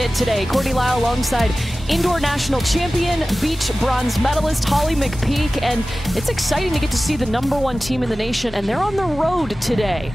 win today. Courtney Lyle alongside indoor national champion, beach bronze medalist Holly McPeak. And it's exciting to get to see the number one team in the nation, and they're on the road today.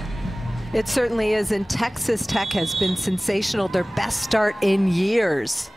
It certainly is, and Texas Tech has been sensational, their best start in years.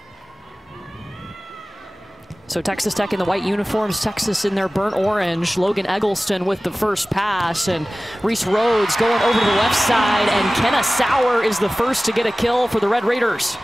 So Texas Tech in the white uniforms, Texas in their burnt orange. Logan Eggleston with the first pass, and Reese Rhodes going over to the left side, and Kenna Sauer is the first to get a kill for the Red Raiders.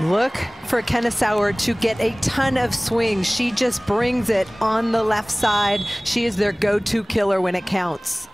Look for Kenna Sauer to get a ton of swings. She just brings it on the left side. She is their go-to killer when it counts.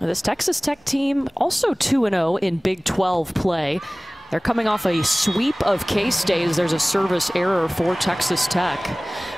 This Texas Tech team also 2-0 in Big 12 play. They're coming off a sweep of K-State as there's a service error for Texas Tech.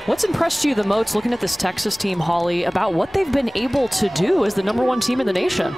What's impressed you the most looking at this Texas team, Holly, about what they've been able to do as the number one team in the nation?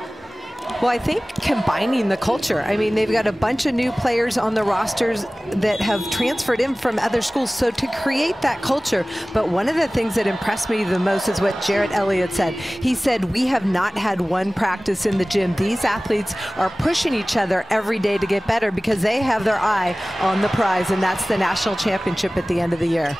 Well, I think combining the culture. I mean, they've got a bunch of new players on the rosters that have transferred in from other schools. So to create that culture, but one of the things that impressed me the most is what Jerritt Elliott said. He said, we have not had one practice in the gym. These athletes are pushing each other every day to get better because they have their eye on the prize, and that's the national championship at the end of the year.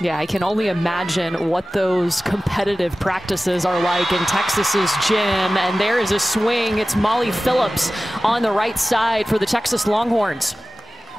Yeah, I can only imagine what those competitive practices are like in Texas's gym. And there is a swing. It's Molly Phillips on the right side for the Texas Longhorns.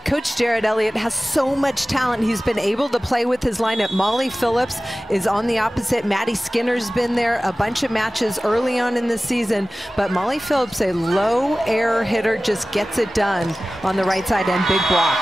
Coach Jerritt Elliott has so much talent. He's been able to play with his lineup. Molly Phillips is on the opposite. Maddie Skinner's been there a bunch of matches early on in the season. But Molly Phillips, a low air hitter, just gets it done on the right side and big block.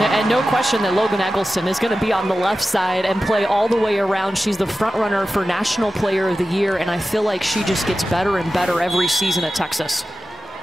And no question that Logan Eggleston is going to be on the left side and play all the way around. She's the front runner for National Player of the Year, and I feel like she just gets better and better every season at Texas.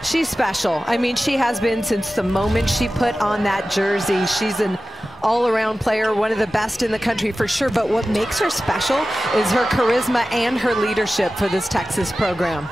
She's special. I mean, she has been since the moment she put on that jersey. She's an all-around player, one of the best in the country for sure. But what makes her special is her charisma and her leadership for this Texas program.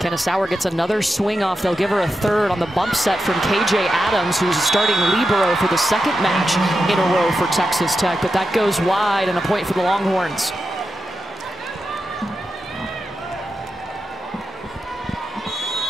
Kenna Sauer gets another swing off. They'll give her a third on the bump set from KJ Adams, who's starting libero for the second match in a row for Texas Tech. But that goes wide and a point for the Longhorns.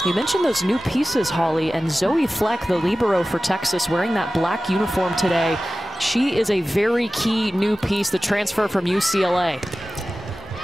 You mentioned those new pieces, Holly, and Zoe Fleck, the libero for Texas, wearing that black uniform today. She is a very key new piece, the transfer from UCLA.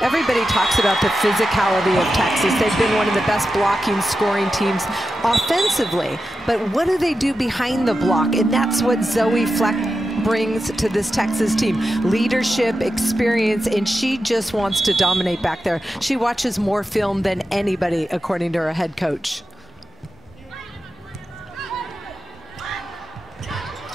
Everybody talks about the physicality of Texas. They've been one of the best blocking scoring teams offensively. But what do they do behind the block? And that's what Zoe Fleck brings to this Texas team. Leadership, experience, and she just wants to dominate back there. She watches more film than anybody, according to her head coach.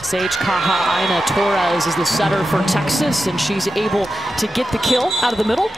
Saige Ka'aha'aina-Torres is the setter for Texas, and she's able to get the kill out of the middle.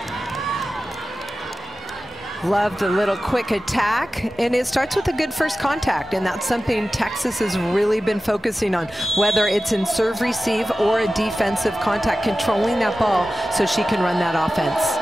Love the little quick attack, and it starts with a good first contact, and that's something Texas has really been focusing on, whether it's in serve receive or a defensive contact, controlling that ball so she can run that offense.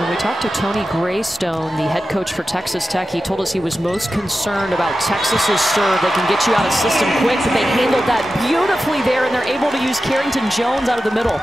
When we talked to Tony Graystone, the head coach for Texas Tech, he told us he was most concerned about Texas's serve. They can get you out of system quick, but they handled that beautifully there, and they're able to use Carrington Jones out of the middle.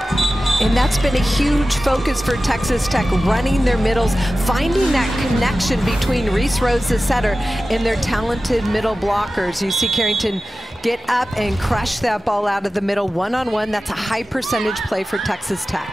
And that's been a huge focus for Texas Tech, running their middles, finding that connection between Reese Rhodes, the setter, and their talented middle blockers. You see Carrington get up and crush that ball out of the middle one-on-one. -on -one. That's a high percentage play for Texas Tech.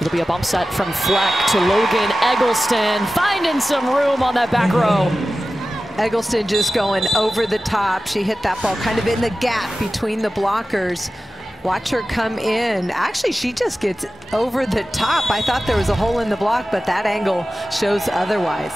It'll be a bump set from Fleck to Logan Eggleston, finding some room on that back row. Eggleston just going over the top. She hit that ball kind of in the gap between the blockers. Watch her come in. Actually, she just gets over the top. I thought there was a hole in the block, but that angle shows otherwise.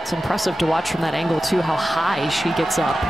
It's impressive to watch from that angle, too, how high she gets up.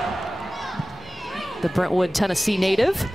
The Brentwood, Tennessee native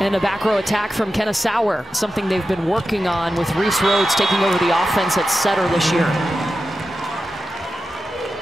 and a back row attack from Kenna Sauer, something they've been working on with Reese Rhodes taking over the offense at setter this year.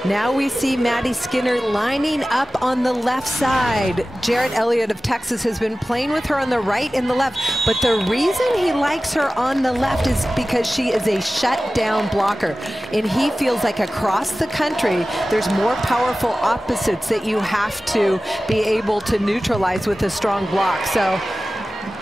Now we see Maddie Skinner lining up on the left side. Jerritt Elliott of Texas has been playing with her on the right and the left, but the reason he likes her on the left is because she is a shutdown blocker. And he feels like across the country, there's more powerful opposites that you have to be able to neutralize with a strong block. So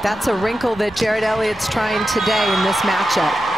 that's a wrinkle that Jerritt Elliott's trying today in this matchup.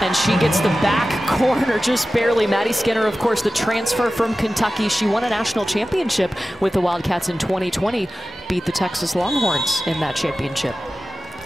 And she gets the back corner just barely. Maddie Skinner, of course, the transfer from Kentucky. She won a national championship with the Wildcats in 2020, beat the Texas Longhorns in that championship.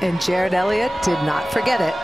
And Jerritt Elliott did not forget it.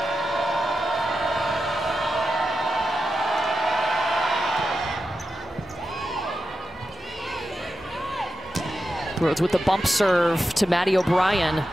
Rhodes with the bump serve to Maddie O'Brien.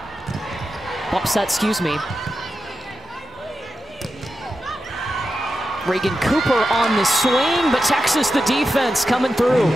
Bump set, excuse me. Reagan Cooper on the swing, but Texas, the defense coming through.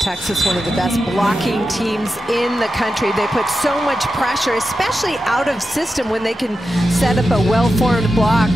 Texas, one of the best blocking teams in the country. They put so much pressure, especially out of system when they can set up a well-formed block.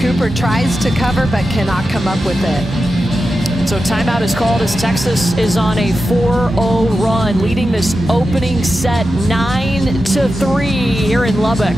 Cooper tries to cover but cannot come up with it. So timeout is called as Texas is on a 4-0 run, leading this opening set 9-3 here in Lubbock.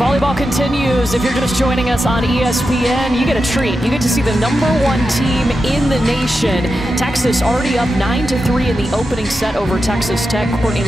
Volleyball continues. If you're just joining us on ESPN, you get a treat. You get to see the number one team in the nation. Texas already up 9 to 3 in the opening set over Texas Tech. Courtney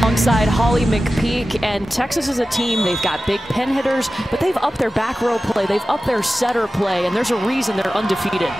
alongside Holly McPeak. And Texas is a team, they've got big pin hitters, but they've upped their back row play. They've upped their setter play, and there's a reason they're undefeated.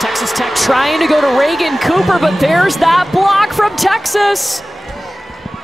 Texas Tech trying to go to Reagan Cooper, but there's that block from Texas.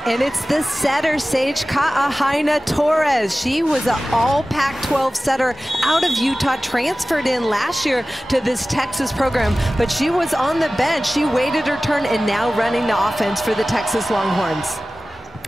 And it's the setter, Sage Ka'ahaina Torres. She was an all Pac-12 setter out of Utah, transferred in last year to this Texas program, but she was on the bench. She waited her turn and now running the offense for the Texas Longhorns.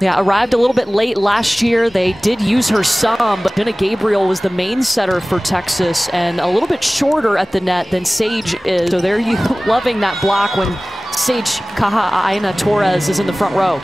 Yeah, arrived a little bit late last year. They did use her some, but Jhenna Gabriel was the main setter for Texas and a little bit shorter at the net than Saige is. So there you loving that block when Sage Ka'ahaina Torres is in the front row.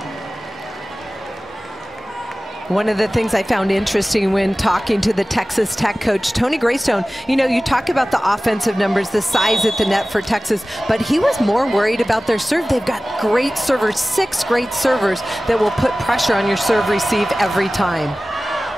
One of the things I found interesting when talking to the Texas Tech coach, Tony Graystone, you know, you talk about the offensive numbers, the size at the net for Texas, but he was more worried about their serve. They've got great servers, six great servers that will put pressure on your serve receive every time.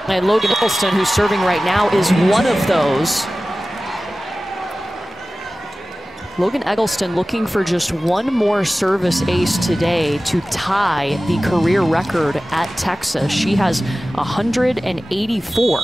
And Logan Eggleston, who's serving right now, is one of those. Logan Eggleston looking for just one more service ace today to tie the career record at Texas. She has 184.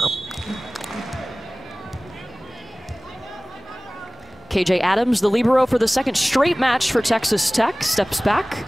KJ Adams, the libero for the second straight match for Texas Tech, steps back.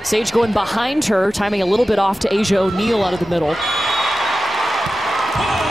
Saige going behind her, timing a little bit off to Asjia O'Neal out of the middle.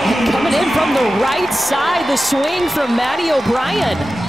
And coming in from the right side, the swing from Maddie O'Brien.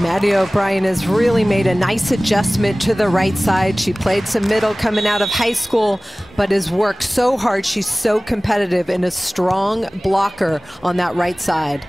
Maddie O'Brien has really made a nice adjustment to the right side. She played some middle coming out of high school, but has worked so hard. She's so competitive and a strong blocker on that right side.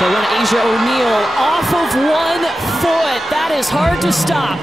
They want Asjia O'Neal off of one foot. That is hard to stop.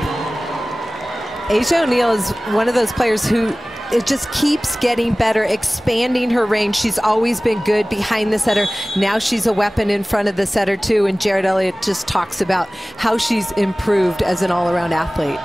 Asjia O'Neal is one of those players who it just keeps getting better, expanding her range. She's always been good behind the setter. Now she's a weapon in front of the setter too. And Jerritt Elliott just talks about how she's improved as an all-around athlete.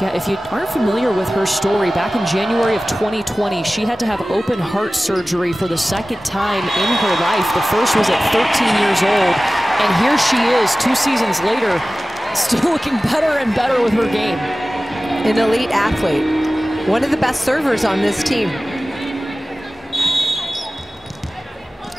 Yeah, if you aren't familiar with her story, back in January of 2020, she had to have open heart surgery for the second time in her life. The first was at 13 years old. And here she is, two seasons later, still looking better and better with her game. An elite athlete one of the best servers on this team.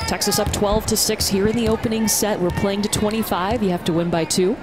Texas up 12 to 6 here in the opening set. We're playing to 25. You have to win by two.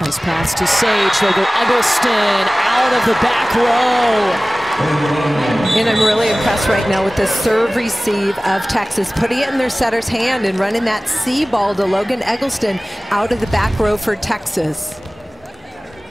Nice pass to Saige. They'll go Eggleston out of the back row. And I'm really impressed right now with the serve receive of Texas, putting it in their setter's hand and running that C ball to Logan Eggleston out of the back row for Texas.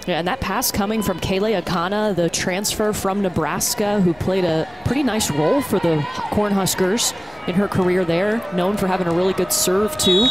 Yeah, and that pass coming from Keonilei Akana, the transfer from Nebraska, who played a pretty nice role for the Cornhuskers in her career there, known for having a really good serve, too.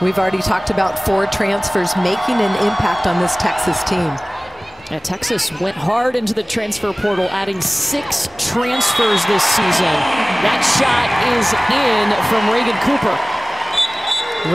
We've already talked about four transfers making an impact on this Texas team. Yeah, Texas went hard into the transfer portal, adding six transfers this season. That shot is in from Reagan Cooper.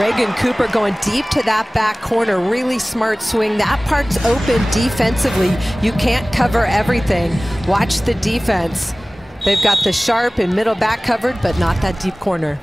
Reagan Cooper going deep to that back corner. Really smart swing. That part's open defensively. You can't cover everything. Watch the defense. They've got the sharp and middle back covered, but not that deep corner.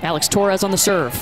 Alex Torres on the serve.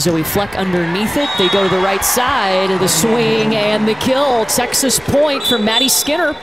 Zoe Fleck underneath it. They go to the right side. The swing and the kill. Texas point for Maddie Skinner.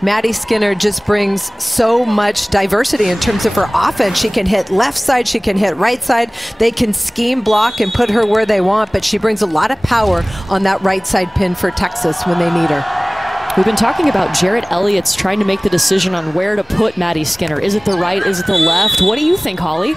Maddie Skinner just brings so much diversity in terms of her offense. She can hit left side, she can hit right side. They can scheme block and put her where they want, but she brings a lot of power on that right side pin for Texas when they need her. We've been talking about Jerritt Elliott's trying to make the decision on where to put Maddie Skinner. Is it the right? Is it the left? What do you think, Holly?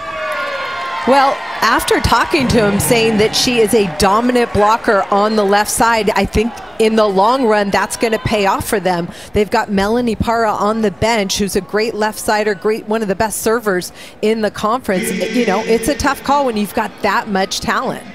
Well, after talking to him saying that she is a dominant blocker on the left side, I think in the long run that's going to pay off for them. They've got Melanie Parra on the bench, who's a great left sider, great one of the best servers in the conference. You know, it's a tough call when you've got that much talent.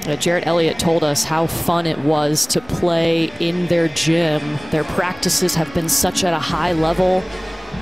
Uh, Jerritt Elliott told us how fun it was to play in their gym. Their practices have been such at a high level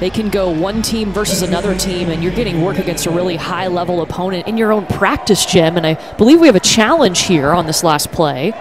they can go one team versus another team, and you're getting work against a really high level opponent in your own practice gym. And I believe we have a challenge here on this last play.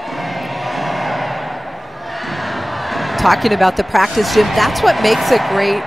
Talking about the practice gym, that's what makes a great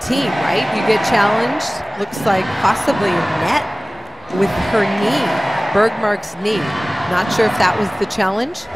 team, right? You get challenged, looks like possibly net with her knee, Bergmark's knee. Not sure if that was the challenge.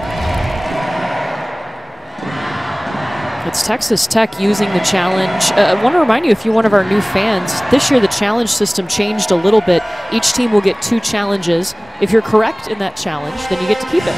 It's Texas Tech using the challenge. Uh, I want to remind you, if you're one of our new fans, this year the challenge system changed a little bit. Each team will get two challenges. If you're correct in that challenge, then you get to keep it.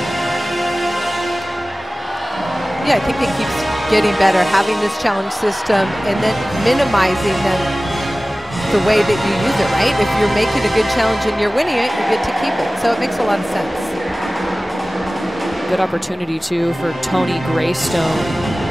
Yeah, I think it keeps getting better, having this challenge system and then minimizing them the way that you use it, right? If you're making a good challenge and you're winning it, you get to keep it. So it makes a lot of sense. Good opportunity, too, for Tony Graystone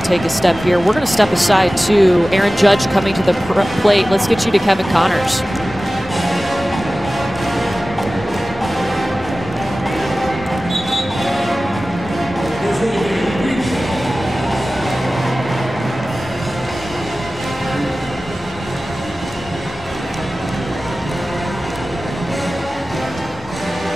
take a step here. We're going to step aside to Aaron Judge coming to the plate. Let's get you to Kevin Connors.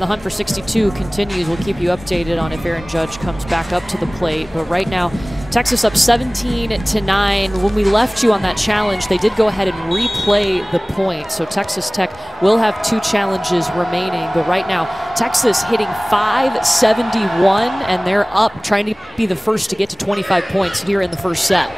And the hunt for 62 continues. We'll keep you updated on if Aaron Judge comes back up to the plate. But right now, Texas up 17 to 9. When we left you on that challenge, they did go ahead and replay the point. So Texas Tech will have two challenges remaining. But right now, Texas hitting 571, and they're up, trying to be the first to get to 25 points here in the first set.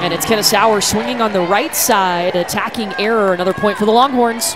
And it's Kenna Sauer swinging on the right side, attacking error. Another point for the Longhorns.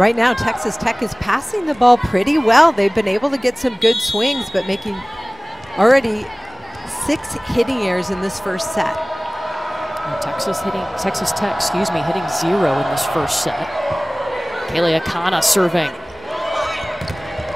Right now, Texas Tech is passing the ball pretty well. They've been able to get some good swings, but making already six hitting errors in this first set. Texas hitting Texas Tech, excuse me, hitting zero in this first set. Keonilei Akana serving.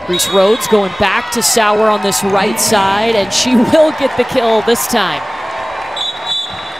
Reese Rhodes going back to Sauer on this right side, and she will get the kill this time.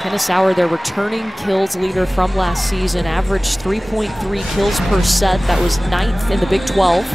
Kenna Sauer, their returning kills leader from last season, averaged 3.3 kills per set. That was ninth in the Big 12.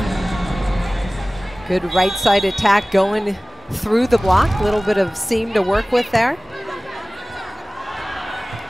Good right side attack going through the block. A little bit of seam to work with there.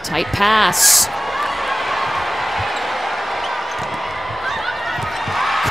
Tight pass.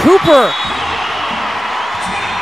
Cooper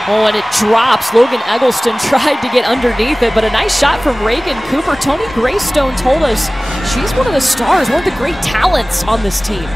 Oh, and it drops. Logan Eggleston tried to get underneath it, but a nice shot from Reagan Cooper. Tony Graystone told us she's one of the stars, one of the great talents on this team.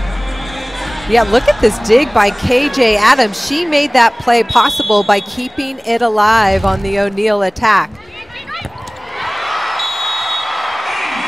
Yeah, look at this dig by KJ Adams. She made that play possible by keeping it alive on the O'Neal attack.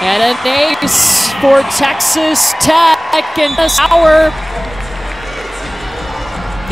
And a ace for Texas Tech and this hour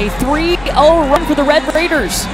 a 3 0 run for the Red Raiders.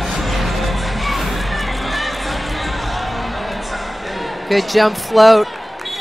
Good jump float.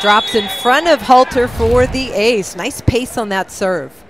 Drops in front of Halter for the ace. Nice pace on that serve.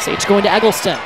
Saige going to Eggleston.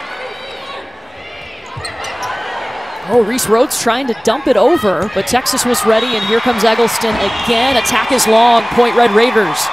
Oh, Reese Rhodes trying to dump it over, but Texas was ready, and here comes Eggleston again. Attack is long. Point Red Raiders.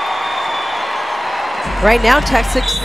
Right now, Texas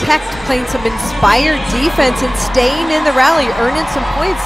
Tech playing some inspired defense and staying in the rally, earning some points,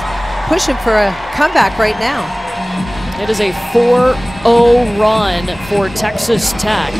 pushing for a comeback right now. It is a 4-0 run for Texas Tech.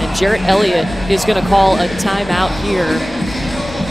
And Jerritt Elliott is going to call a timeout here.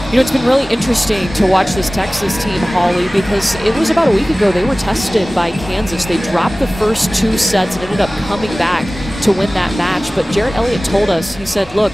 You know, it's been really interesting to watch this Texas team, Holly, because it was about a week ago they were tested by Kansas. They dropped the first two sets and ended up coming back to win that match. But Jerritt Elliott told us, he said, look,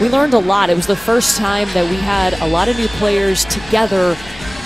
we learned a lot. It was the first time that we had a lot of new players together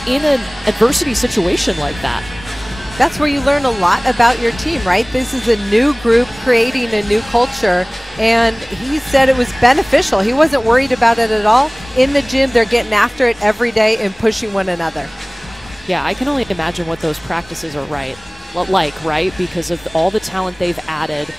in an adversity situation like that. That's where you learn a lot about your team, right? This is a new group creating a new culture. And he said it was beneficial. He wasn't worried about it at all. In the gym, they're getting after it every day and pushing one another. Yeah, I can only imagine what those practices are right like, right? Because of all the talent they've added.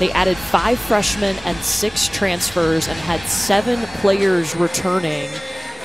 They added five freshmen and six transfers and had seven players returning.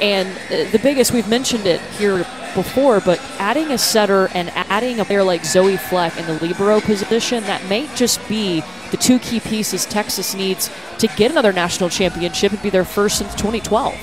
And uh, the biggest, we've mentioned it here before, but adding a setter and adding a player like Zoe Fleck in the libero position, that may just be the two key pieces Texas needs to get another national championship and be their first since 2012.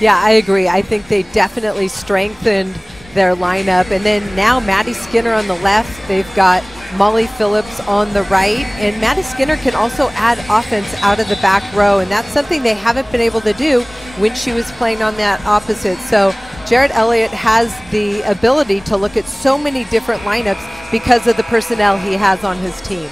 Yeah, I agree. I think they definitely strengthened their lineup. And then now Maddie Skinner on the left. They've got Molly Phillips on the right. And Maddie Skinner can also add offense out of the back row. And that's something they haven't been able to do when she was playing on that opposite. So Jerritt Elliott has the ability to look at so many different lineups because of the personnel he has on his team.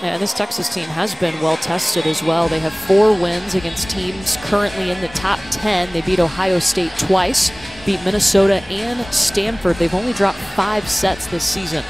And this Texas team has been well tested as well. They have four wins against teams currently in the top 10. They beat Ohio State twice, beat Minnesota and Stanford. They've only dropped five sets this season.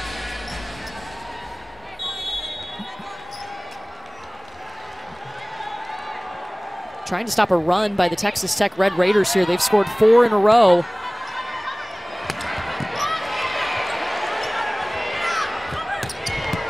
trying to stop a run by the Texas Tech Red Raiders here. They've scored four in a row.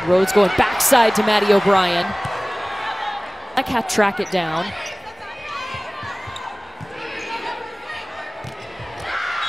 Rhodes going backside to Maddie O'Brien. I can't track it down.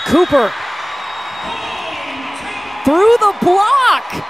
Cooper through the block.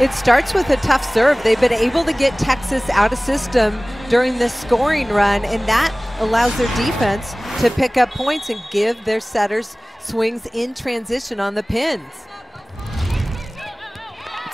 It starts with a tough serve. They've been able to get Texas out of system during the scoring run, and that allows their defense to pick up points and give their setters swings in transition on the pins.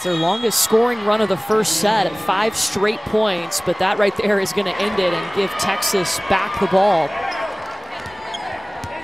It's their longest scoring run of the first set at five straight points, but that right there is going to end it and give Texas back the ball.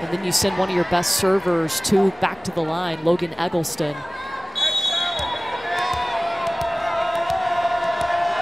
And then you send one of your best servers to back to the line, Logan Eggleston.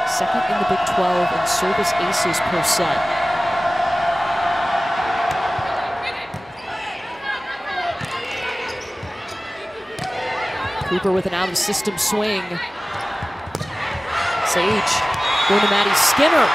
Second in the Big 12 in service aces per set. Cooper with an out of system swing. Saige going to Maddie Skinner.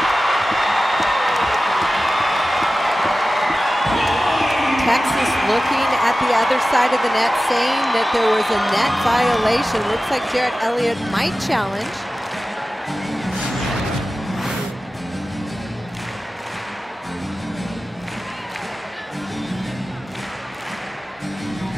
Texas looking at the other side of the net, saying that there was a net violation. Looks like Jerritt Elliott might challenge.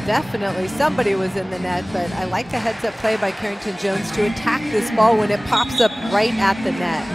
Definitely somebody was in the net, but I like the heads-up play by Carrington Jones to attack this ball when it pops up right at the net.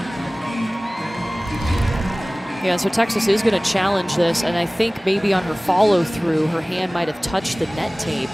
Yeah, so Texas is going to challenge this, and I think maybe on her follow through, her hand might have touched the net tape.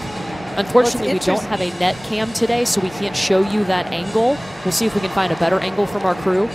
Unfortunately, well, we don't have a net cam today, so we can't show you that angle. We'll see if we can find a better angle from our crew.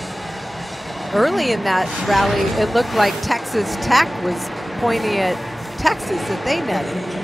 Early in that rally, it looked like Texas Tech was pointing at Texas that they netted.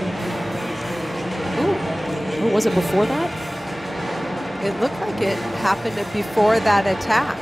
Ooh. was it before that? It looked like it happened before that attack.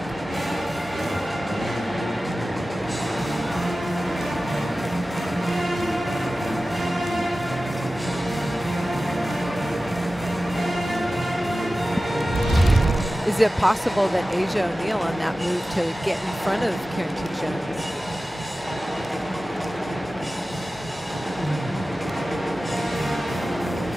Is it possible that Asjia O'Neal on that move to get in front of Carrington Jones?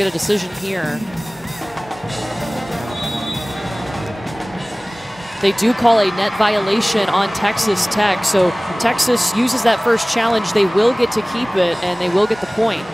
Get a decision here. They do call a net violation on Texas Tech. So Texas uses that first challenge. They will get to keep it, and they will get the point.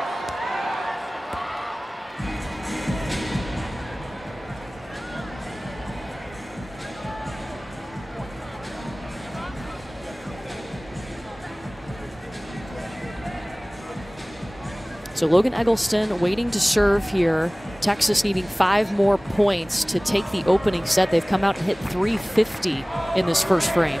So Logan Eggleston waiting to serve here. Texas needing five more points to take the opening set. They've come out and hit 350 in this first frame.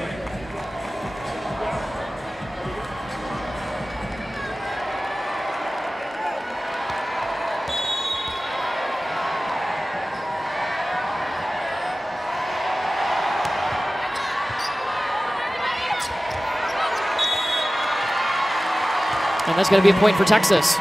And that's going to be a point for Texas.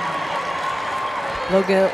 Logan,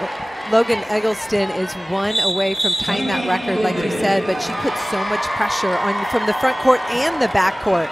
Logan Eggleston is one away from tying that record, like you said, but she puts so much pressure on you from the front court and the back court.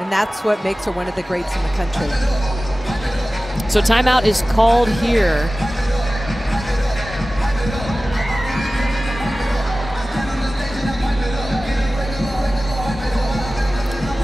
And that's what makes her one of the greats in the country. So timeout is called here.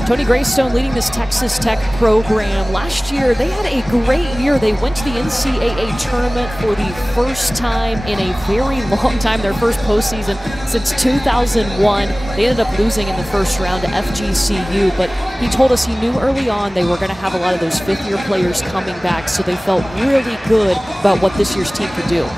Tony Graystone leading this Texas Tech program. Last year, they had a great year. They went to the NCAA tournament for the first time in a very long time, their first postseason since 2001. They ended up losing in the first round to FGCU, but he told us he knew early on they were going to have a lot of those fifth year players coming back, so they felt really good about what this year's team could do.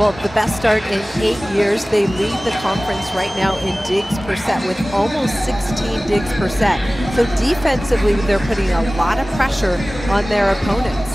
Well, the best start in eight years. They lead the conference right now in digs per set with almost 16 digs per set. So defensively, they're putting a lot of pressure on their opponents.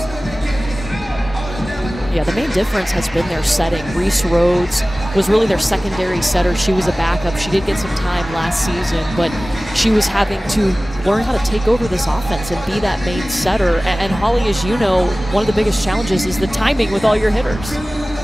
Yeah, the main difference has been their setting. Reese Rhodes was really their secondary setter. She was a backup. She did get some time last season, but she was having to learn how to take over this offense and be that main setter. And, Holly, as you know, one of the biggest challenges is the timing with all your hitters.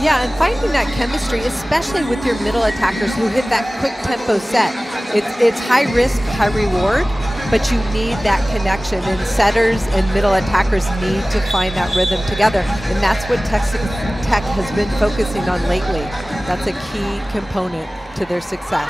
Yeah, and finding that chemistry, especially with your middle attackers who hit that quick tempo set. It's, it's high risk, high reward, but you need that connection. And setters and middle attackers need to find that rhythm together. And that's what Texas Tech has been focusing on lately. That's a key component to their success.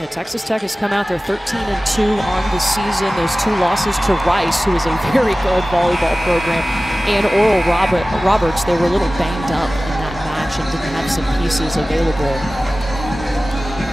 Yeah, Texas Tech has come out there 13 and 2 on the season. Those two losses to Rice, who is a very good volleyball program, and Oral Robert, Roberts. They were a little banged up in that match and didn't have some pieces available.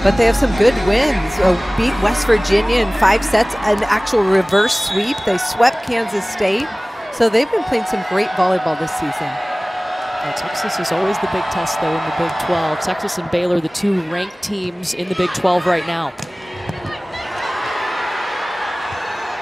But they have some good wins. Oh, beat West Virginia in five sets, an actual reverse sweep. They swept Kansas State. So they've been playing some great volleyball this season. Yeah, Texas is always the big test, though, in the Big 12. Texas and Baylor, the two ranked teams in the Big 12 right now.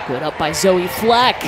Good up by Zoe Fleck.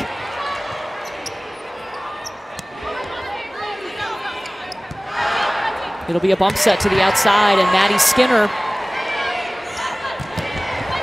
It'll be a bump set to the outside, and Maddie Skinner.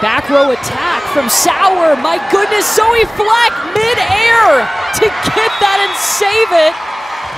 Back row attack from Sauer. My goodness, Zoe Fleck mid-air to get that and save it.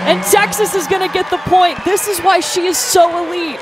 And mm. Texas is going to get the point. This is why she is so elite.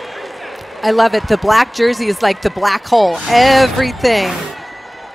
I love it. The black jersey is like the black hole. Everything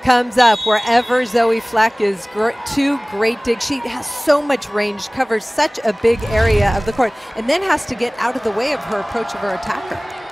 comes up wherever Zoe Fleck is. Two great digs. She has so much range, covers such a big area of the court, and then has to get out of the way of her approach of her attacker.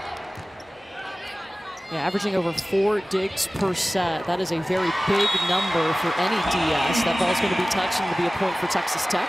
Yeah, averaging over four digs per set. That is a very big number for any DS. That ball's going to be touched and it'll be a point for Texas Tech.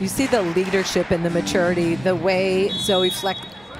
You see the leadership and the maturity, the way Zoe Fleck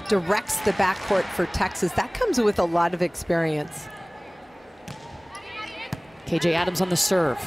directs the backcourt for Texas. That comes with a lot of experience. KJ Adams on the serve.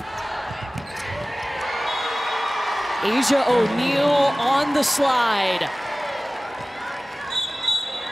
Asjia O'Neal on the slide.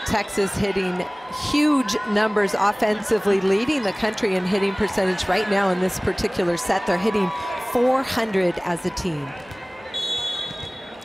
Texas hitting huge numbers offensively, leading the country in hitting percentage right now in this particular set. They're hitting 400 as a team.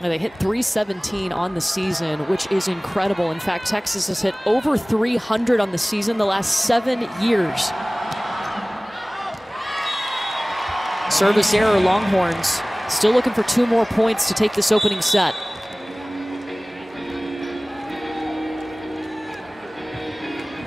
They hit 317 on the season, which is incredible. In fact, Texas has hit over 300 on the season the last seven years. Service error, Longhorns. Still looking for two more points to take this opening set.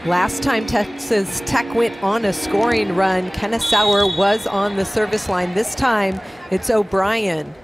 Last time Texas Tech went on a scoring run, Kenna Sauer was on the service line. This time, it's O'Brien.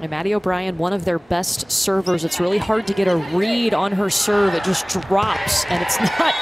And Maddie O'Brien, one of their best servers. It's really hard to get a read on her serve. It just drops, and it's not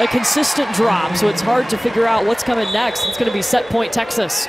a consistent drop, so it's hard to figure out what's coming next. It's going to be set point Texas.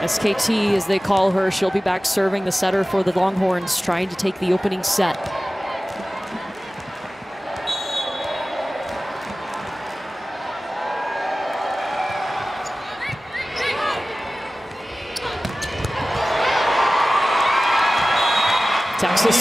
SKT, as they call her, she'll be back serving the setter for the Longhorns, trying to take the opening set.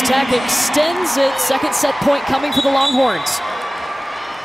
Tech extends it. Second set point coming for the Longhorns.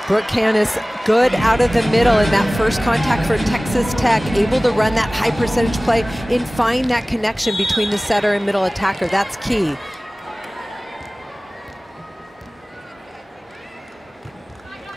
Brooke Kanas good out of the middle in that first contact for Texas Tech, able to run that high percentage play and find that connection between the setter and middle attacker. That's key.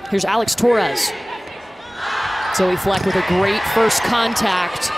Here's Alex Torres. Zoe Fleck with a great first contact.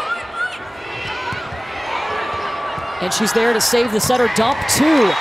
And she's there to save the setter dump two.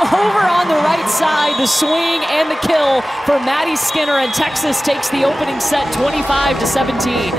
Over on the right side, the swing and the kill for Maddie Skinner, and Texas takes the opening set 25 to 17.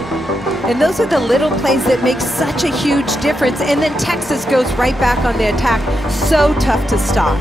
And those are the little plays that make such a huge difference. And then Texas goes right back on the attack. So tough to stop.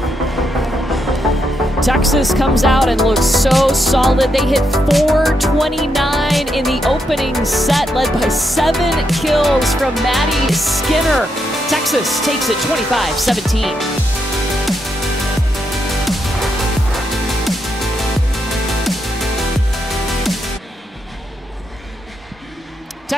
Texas comes out and looks so solid. They hit 429 in the opening set, led by seven kills from Maddie Skinner. Texas takes it 25 17.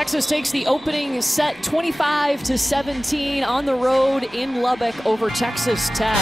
Texas takes the opening set 25 to 17 on the road in Lubbock over Texas Tech.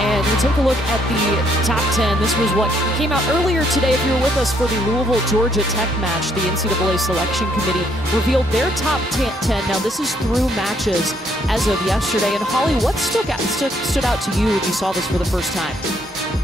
And we take a look at the top 10. This was what came out earlier today. If you were with us for the Louisville Georgia Tech match, the NCAA selection committee revealed their top 10. Now, this is through matches as of yesterday. And Holly, what stuck out, stood, stood out to you when you saw this for the first time?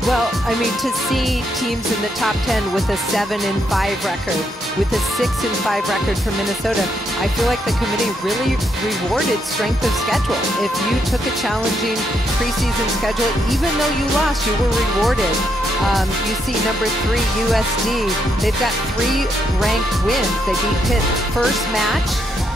Well, I mean, to see teams in the top 10 with a 7 and 5 record, with a 6 and 5 record for Minnesota, I feel like the committee really rewarded strength of schedule. If you took a challenging preseason schedule, even though you lost, you were rewarded. Um, you see number three, USD, they've got three ranked wins. They beat Pitt first match,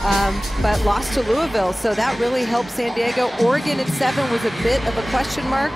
um, but lost to Louisville, so that really helped San Diego. Oregon at seven was a bit of a question mark,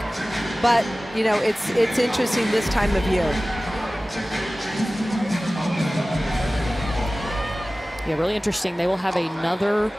but you know, it's it's interesting this time of year. Yeah, really interesting. They will have another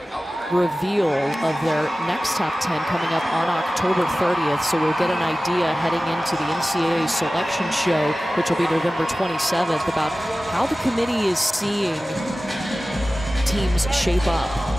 reveal of their next top 10 coming up on October 30th. So we'll get an idea heading into the NCAA selection show, which will be November 27th, about how the committee is seeing teams shape up.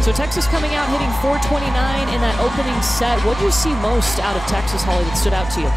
So Texas coming out hitting 429 in that opening set. What do you see most out of Texas, Holly, that stood out to you?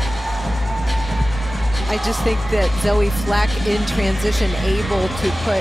I just think that Zoe Fleck in transition able to put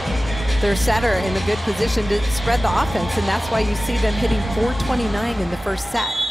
their setter in a good position to spread the offense, and that's why you see them hitting 429 in the first set.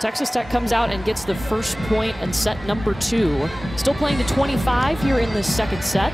Texas Tech comes out and gets the first point in set number two. Still playing to 25 here in the second set.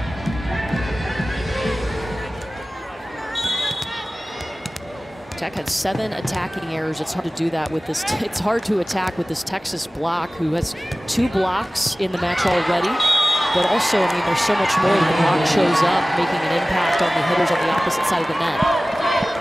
Tech had seven attacking errors. It's hard to do that with this. It's hard to attack with this Texas block, who has two blocks in the match already. But also, I mean, there's so much more the block shows up, making an impact on the hitters on the opposite side of the net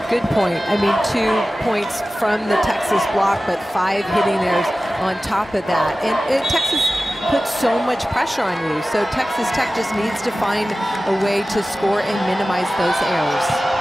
good point. I mean, two points from the Texas block, but five hitting errors on top of that. And it, Texas puts so much pressure on you. So Texas Tech just needs to find a way to score and minimize those errors.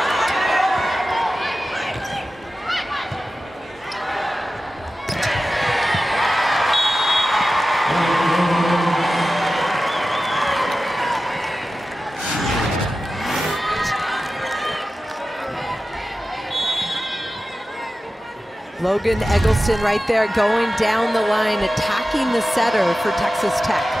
Logan Eggleston right there going down the line, attacking the setter for Texas Tech.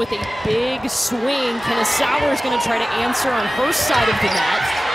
With a big swing. Kenna Sauer is going to try to answer on her side of the net.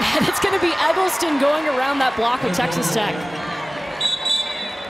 And it's going to be Eggleston going around that block of Texas Tech.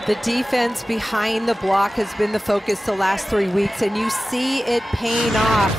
The defense behind the block has been the focus the last three weeks, and you see it paying off,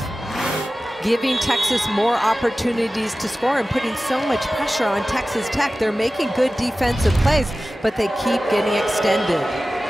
giving Texas more opportunities to score and putting so much pressure on Texas Tech. They're making good defensive plays, but they keep getting extended.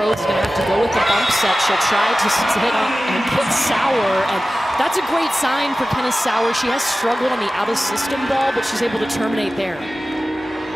Rhodes going to have to go with the bump set. She'll try to hit on and hit Sauer, and that's a great sign for Kenna Sauer. She has struggled on the out-of-system ball, but she's able to terminate there.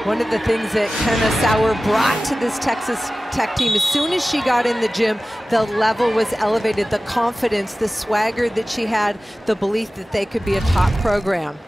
One of the things that Kenna Sauer brought to this Texas Tech team, as soon as she got in the gym, the level was elevated, the confidence, the swagger that she had, the belief that they could be a top program.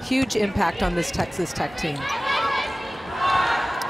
Huge impact on this Texas Tech team.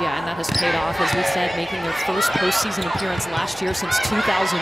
Yeah, and that has paid off, as we said, making their first postseason appearance last year since 2001.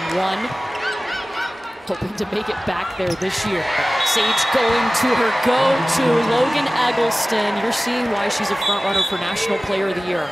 Hoping to make it back there this year. Saige going to her go-to, Logan Eggleston. You're seeing why she's a front runner for National Player of the Year.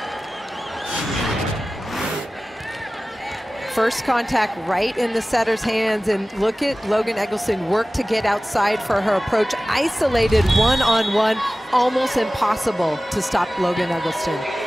First contact right in the setter's hands, and look at Logan Eggleston work to get outside for her approach. Isolated one-on-one, -on -one, almost impossible to stop Logan Eggleston.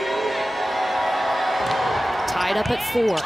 Tied up at four.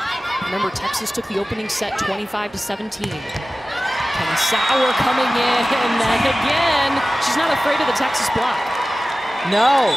Remember, Texas took the opening set 25 to 17. Kenna Sauer coming in, and again, she's not afraid of the Texas block. No,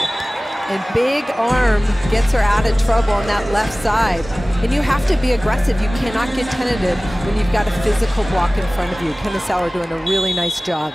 and big arm gets her out of trouble on that left side. And you have to be aggressive. You cannot get tentative when you've got a physical block in front of you. Kenna Sauer doing a really nice job.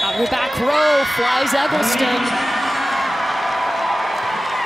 Out of the back row flies Eggleston.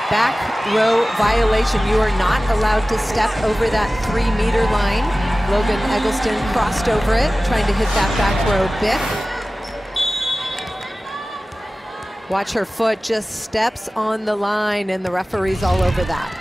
Back row violation. You are not allowed to step over that three meter line. Logan Eggleston crossed over it, trying to hit that back row bit. Watch her foot just steps on the line and the referee's all over that.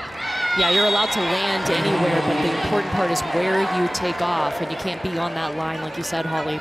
Yeah, you're allowed to land anywhere, but the important part is where you take off, and you can't be on that line like you said, Holly.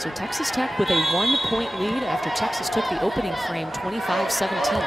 So Texas Tech with a one-point lead after Texas took the opening frame 25-17.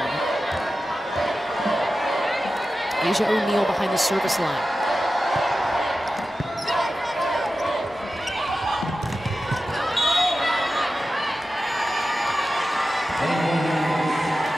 Asjia O'Neal behind the service line.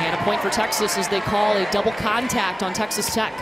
And a point for Texas as they call a double contact on Texas Tech.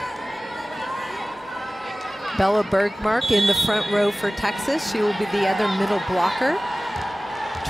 Bella Bergmark in the front row for Texas. She will be the other middle blocker.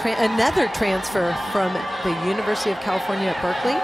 Tra another transfer from the University of California at Berkeley.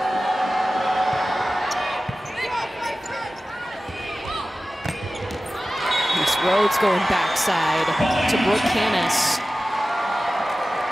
Rhodes going backside to Brooke Kanas.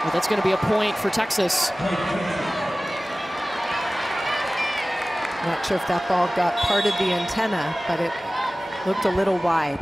Well, that's going to be a point for Texas. Not sure if that ball got part of the antenna, but it looked a little wide.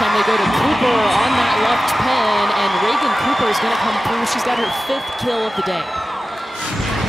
Time they go to Cooper on that left pin, and Reagan Cooper is going to come through. She's got her fifth kill of the day.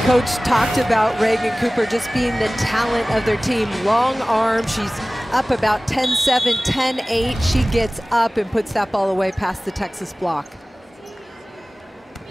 Coach talked about Reagan Cooper just being the talent of their team. Long arm, she's up about 10-7, 10-8. She gets up and puts that ball away past the Texas block.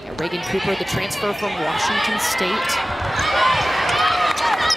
Yeah, Reagan Cooper, the transfer from Washington State.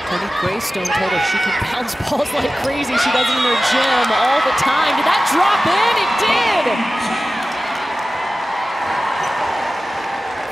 Tony Graystone told her she can bounce balls like crazy. She does it in her gym all the time. Did that drop in? It did!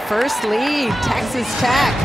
First lead, Texas Tech.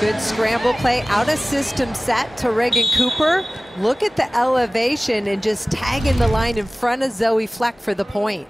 Good scramble play, out of system set to Reagan Cooper. Look at the elevation and just tagging the line in front of Zoe Fleck for the point.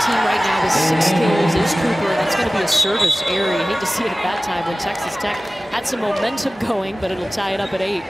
team right now six kills is Cooper. That's going to be a service area. You hate to see it at that time when Texas Tech had some momentum going, but it'll tie it up at eight.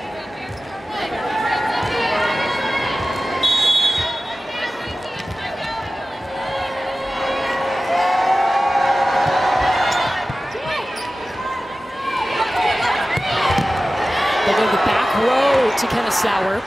They'll go to the back row to Kenna Sauer.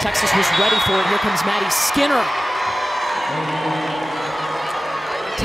Texas was ready for it. Here comes Maddie Skinner.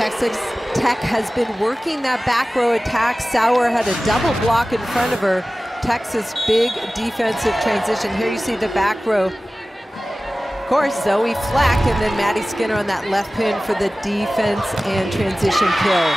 Texas Tech has been working that back row attack. Sauer had a double block in front of her. Texas big defensive transition. Here you see the back row. Of course, Zoe Fleck and then Maddie Skinner on that left pin for the defense and transition kill.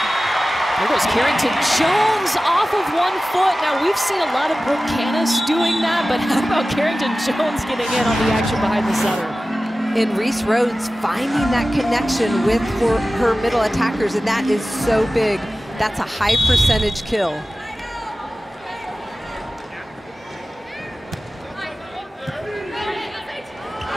There goes Carrington Jones off of one foot. Now, we've seen a lot of Brooke Kanas doing that, but how about Carrington Jones getting in on the action behind the center? In Reese Rhodes finding that connection with her, her middle attackers, and that is so big. That's a high percentage kill.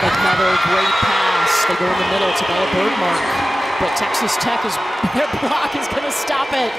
another great pass. They go in the middle to Bella Bergmark, but Texas Tech is their block is going to stop it.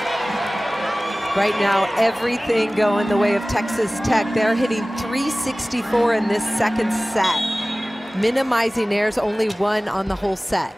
Right now, everything going the way of Texas Tech. They're hitting 364 in this second set minimizing errors, only one on the whole set.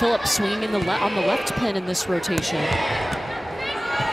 Phillips swinging the on the left pin in this rotation.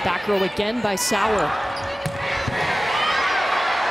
Back row again by Sauer.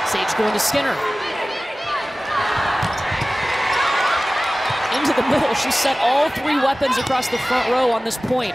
Saige going to Skinner. Into the middle. She set all three weapons across the front row on this point.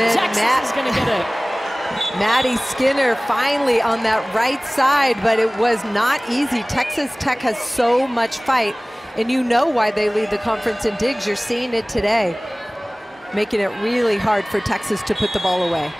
And then Texas Matt, is going to get it. Maddie Skinner finally on that right side, but it was not easy. Texas Tech has so much fight, and you know why they lead the conference in digs. You're seeing it today, making it really hard for Texas to put the ball away.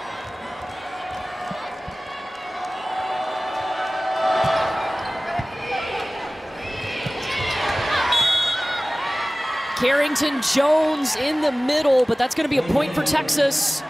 Carrington Jones in the middle, but that's going to be a point for Texas.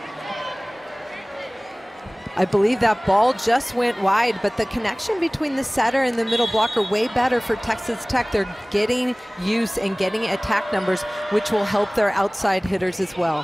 I believe that ball just went wide, but the connection between the setter and the middle blocker way better for Texas Tech. They're getting use and getting attack numbers, which will help their outside hitters as well.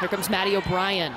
Here comes Maddie O'Brien.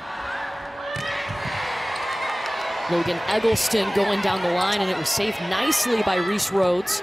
Logan Eggleston going down the line, and it was saved nicely by Reese Rhodes.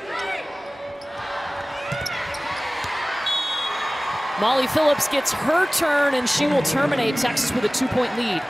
Molly Phillips gets her turn, and she will terminate Texas with a two-point lead.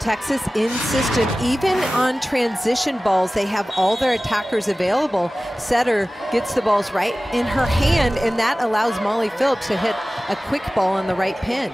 Texas in system, even on transition balls, they have all their attackers available. Setter gets the balls right in her hand, and that allows Molly Phillips to hit a quick ball on the right pin.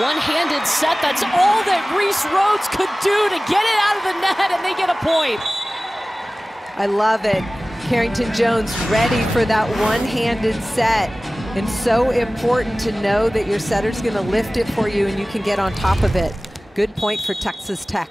One-handed set, that's all that Reese Rhodes could do to get it out of the net, and they get a point. I love it. Carrington Jones ready for that one-handed set. And so important to know that your setter's gonna lift it for you and you can get on top of it. Good point for Texas Tech.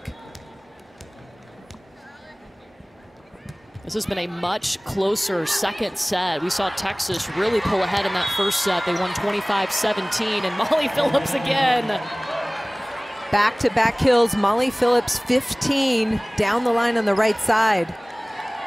This has been a much closer second set. We saw Texas really pull ahead in that first set. They won 25-17, and Molly Phillips again. Back-to-back -back kills, Molly Phillips 15 down the line on the right side.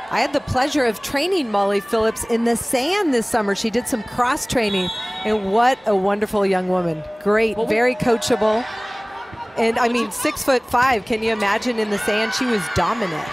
I had the pleasure of training Molly Phillips in the sand this summer. She did some cross training, and what a wonderful young woman. Great, very coachable. And I mean, six foot five. Can you imagine in the sand? She was dominant.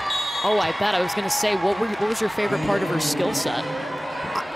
Oh, I bet. I was going to say, what, were, what was your favorite part of her skill set?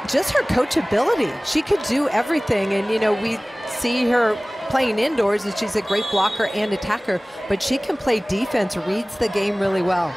Just her coachability. She could do everything. And, you know, we see her playing indoors, and she's a great blocker and attacker, but she can play defense, reads the game really well.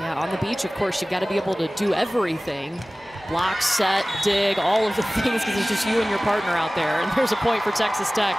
Yeah, on the beach, of course, you've got to be able to do everything. Block, set, dig, all of the things because it's just you and your partner out there. And there's a point for Texas Tech.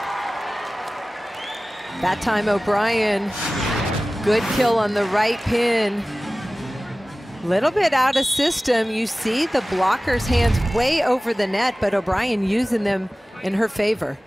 That time O'Brien, good kill on the right pin. Little bit out of system. You see the blocker's hands way over the net, but O'Brien using them in her favor.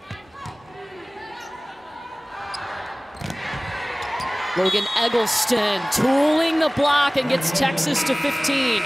Logan Eggleston tooling the block and gets Texas to 15.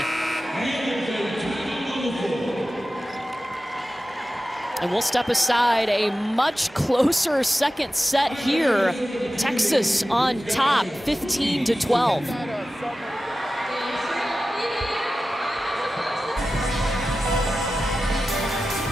And we'll step aside a much closer second set here. Texas on top, 15 to 12.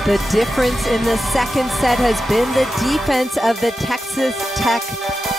The difference in the second set has been the defense of the Texas Tech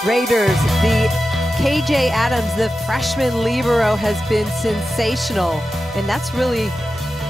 Raiders. The KJ Adams, the freshman libero, has been sensational, and that's really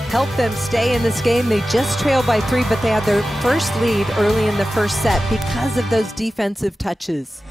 helped them stay in this game. They just trailed by three, but they had their first lead early in the first set because of those defensive touches.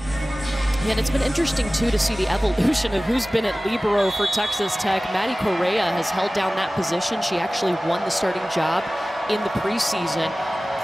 Yeah, and it's been interesting, too, to see the evolution of who's been at Libero for Texas Tech. Maddie Correa has held down that position. She actually won the starting job in the preseason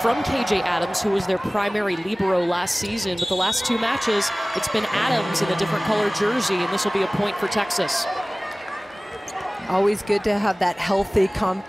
from KJ Adams, who was their primary Libero last season. But the last two matches, it's been Adams in a different color jersey, and this will be a point for Texas. Always good to have that healthy, comp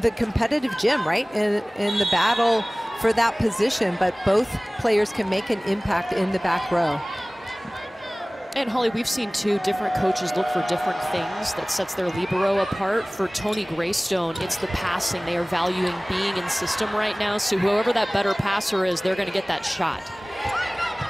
the competitive gym, right? In, in the battle for that position, but both players can make an impact in the back row. And Holly, we've seen two different coaches look for different things that sets their libero apart. For Tony Graystone, it's the passing. They are valuing being in system right now. So whoever that better passer is, they're going to get that shot.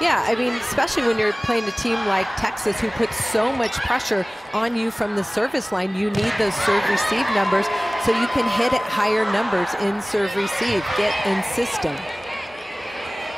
Yeah, I mean, especially when you're playing a team like Texas who puts so much pressure on you from the service line, you need those serve-receive numbers so you can hit at higher numbers in serve-receive, get in system.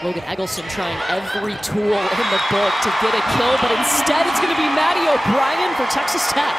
Logan Eggleston trying every tool in the book to get a kill, but instead it's going to be Maddie O'Brien for Texas Tech.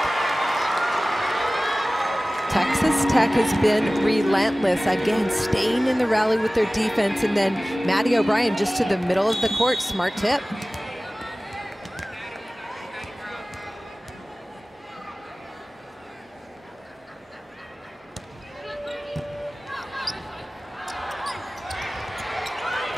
Texas Tech has been relentless. Again, staying in the rally with their defense. And then Maddie O'Brien just to the middle of the court. Smart tip.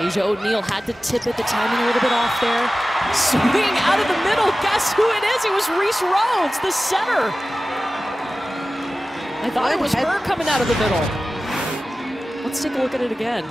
Asjia O'Neal had to tip it, the timing a little bit off there. Swing out of the middle. Guess who it is? It was Reese Rhodes, the center. I thought it was her coming out of the middle. Let's take a look at it again.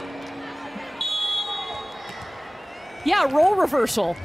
Yeah, role reversal.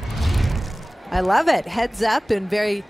I love it. Heads up and very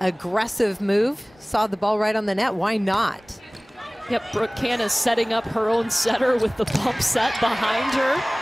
aggressive move. Saw the ball right on the net. Why not? Yep, Brooke Canna setting up her own setter with the bump set behind her.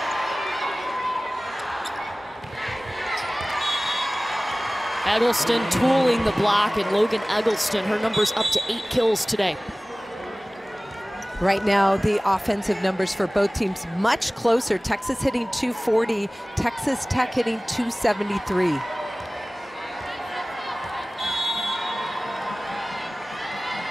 Eggleston tooling the block, and Logan Eggleston, her numbers up to eight kills today. Right now, the offensive numbers for both teams much closer. Texas hitting 240, Texas Tech hitting 273.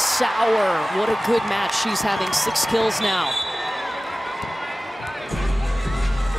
Sauer. What a good match she's having. Six kills now.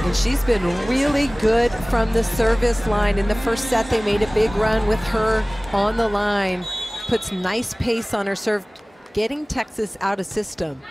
And she's been really good from the service line. In the first set, they made a big run with her on the line. Puts nice pace on her serve, getting Texas out of system.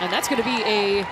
And that's going to be a,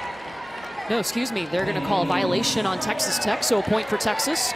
no, excuse me, they're going to call a violation on Texas Tech, so a point for Texas.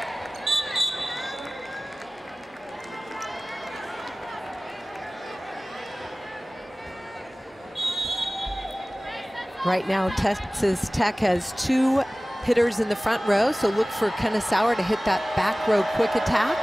Right now, Texas Tech has two hitters in the front row, so look for Kenna Sauer to hit that back row quick attack.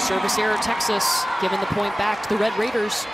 Service error, Texas, giving the point back to the Red Raiders.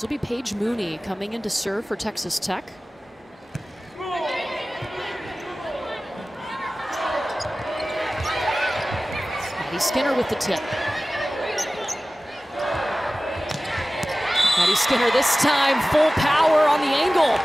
This will be Paige Mooney coming in to serve for Texas Tech. Maddie Skinner with the tip. Maddie Skinner this time, full power on the angle.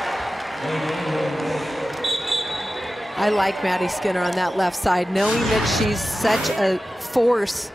I like Maddie Skinner on that left side, knowing that she's such a force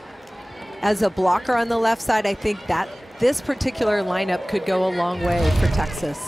as a blocker on the left side. I think that this particular lineup could go a long way for Texas.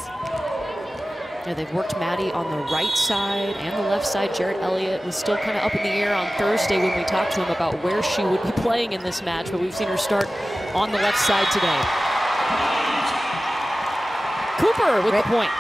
Yeah, they've worked Maddie on the right side and the left side. Jerritt Elliott was still kind of up in the air on Thursday when we talked to him about where she would be playing in this match, but we've seen her start on the left side today. Cooper with Re the point.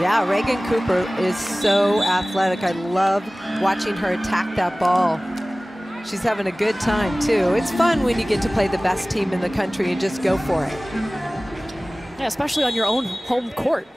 Yeah, Reagan Cooper is so athletic. I love watching her attack that ball. She's having a good time, too. It's fun when you get to play the best team in the country and just go for it. Yeah, especially on your own home court.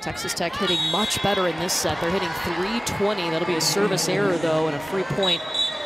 Texas Tech hitting much better in this set. They're hitting 320. That'll be a service error, though, and a free point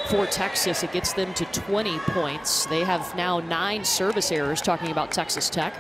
for Texas. It gets them to 20 points. They have now nine service errors, talking about Texas Tech.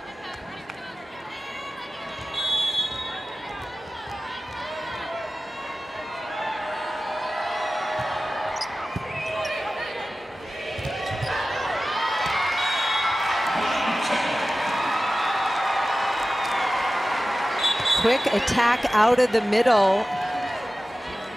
Attack out of the middle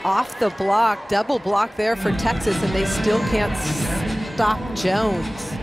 off the block, double block there for Texas, and they still can't stop Jones.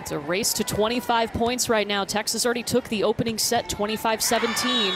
It's a race to 25 points right now. Texas already took the opening set 25-17.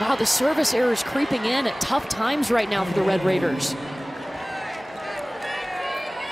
Wow, the service error is creeping in at tough times right now for the Red Raiders.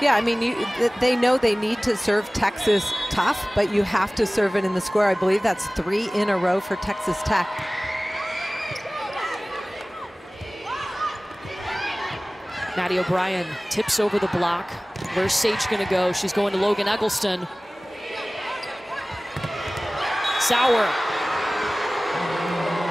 Yeah, I mean, you, they know they need to serve Texas tough, but you have to serve it in the square. I believe that's three in a row for Texas Tech. Maddie O'Brien tips over the block. Where's Saige gonna go? She's going to Logan Eggleston. Sauer.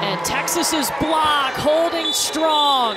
And Texas's block holding strong.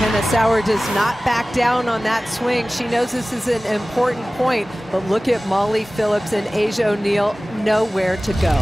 Kenna Sauer does not back down on that swing. She knows this is an important point, but look at Molly Phillips and Asjia O'Neal nowhere to go.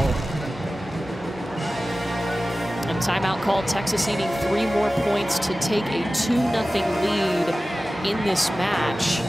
And timeout called. Texas needing three more points to take a 2-0 lead in this match.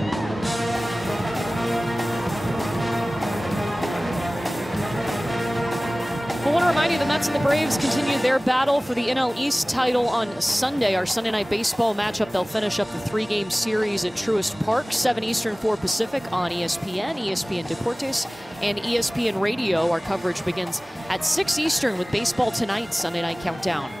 And the Braves continue their battle for the NL East title on Sunday. Our Sunday night baseball matchup, they'll finish up the three-game series at Truist Park, 7 Eastern, 4 Pacific on ESPN, ESPN Deportes, and ESPN Radio. Our coverage begins at 6 Eastern with Baseball Tonight Sunday Night Countdown.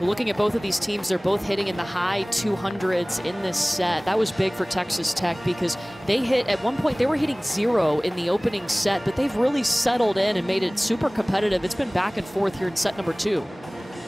Looking at both of these teams, they're both hitting in the high 200s in this set. That was big for Texas Tech because they hit, at one point, they were hitting zero in the opening set, but they've really settled in and made it super competitive. It's been back and forth here in set number two.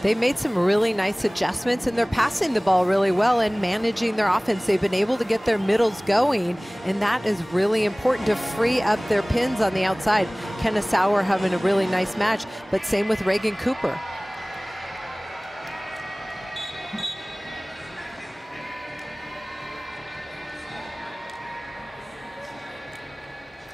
They made some really nice adjustments and they're passing the ball really well and managing their offense. They've been able to get their middles going, and that is really important to free up their pins on the outside. Kenna Sauer having a really nice match, but same with Reagan Cooper.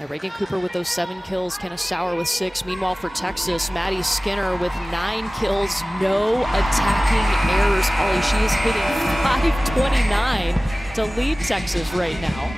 Reagan Cooper with those seven kills, Kenna Sauer with six. Meanwhile, for Texas, Maddie Skinner with nine kills, no attacking errors. Holly, she is hitting 529 to lead Texas right now.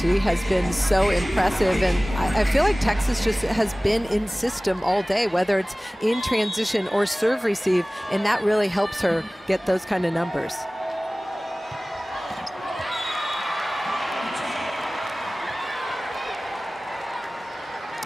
She has been so impressive, and I, I, feel like Texas just has been in system all day, whether it's in transition or serve receive, and that really helps her get those kind of numbers.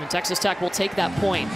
And Texas Tech will take that point.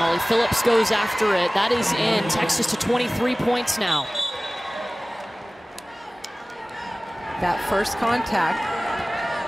Molly Phillips goes after it. That is in. Texas to 23 points now. That first contact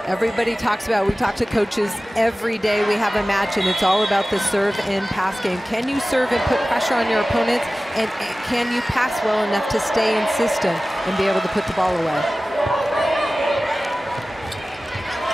Everybody talks about, we talk to coaches every day we have a match and it's all about the serve and pass game. Can you serve and put pressure on your opponents and can you pass well enough to stay in system and be able to put the ball away?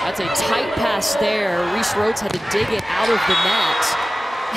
That's a tight pass there. Reese Rhodes had to dig it out of the net.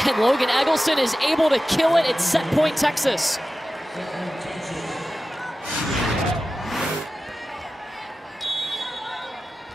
And Logan Eggleston is able to kill it. at set point Texas.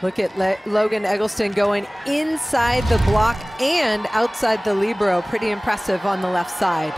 Look at Le Logan Eggleston going inside the block and outside the Libero. Pretty impressive on the left side.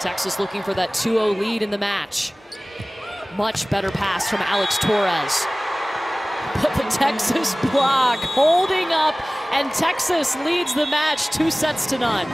Texas looking for that 2-0 lead in the match. Much better pass from Alex Torres. But the Texas block holding up, and Texas leads the match two sets to none.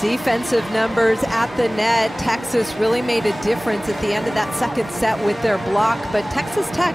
Defensive numbers at the net. Texas really made a difference at the end of that second set with their block, but Texas Tech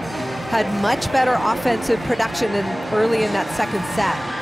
had much better offensive production in, early in that second set.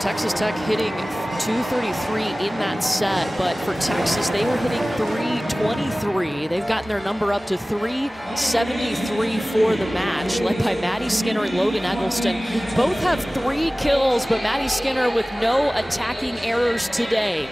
Texas Tech hitting 233 in that set, but for Texas, they were hitting 323. They've gotten their number up to 373 for the match, led by Maddie Skinner and Logan Eggleston. Both have three kills, but Maddie Skinner with no attacking errors today.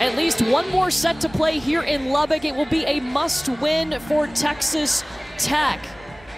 At least one more set to play here in Lubbock. It will be a must win for Texas Tech.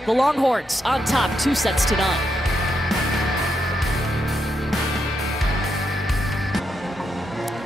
The Longhorns on top, two sets to none.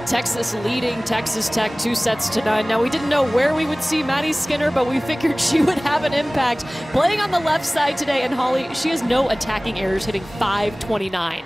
Texas leading Texas Tech two sets to none. Now, we didn't know where we would see Maddie Skinner, but we figured she would have an impact. Playing on the left side today, and Holly, she has no attacking errors, hitting 529.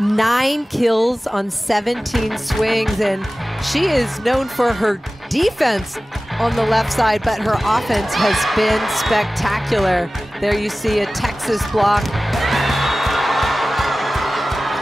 Nine kills on 17 swings, and she is known for her defense on the left side, but her offense has been spectacular. There you see a Texas block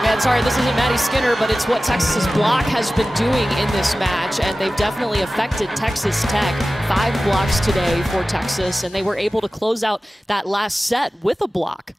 and sorry, this isn't Maddie Skinner, but it's what Texas's block has been doing in this match, and they've definitely affected Texas Tech. Five blocks today for Texas, and they were able to close out that last set with a block.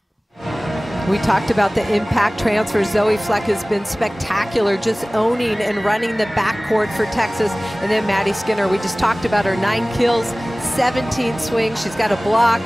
We talked about the impact transfer. Zoe Fleck has been spectacular, just owning and running the backcourt for Texas. And then Maddie Skinner, we just talked about her nine kills, 17 swings. She's got a block,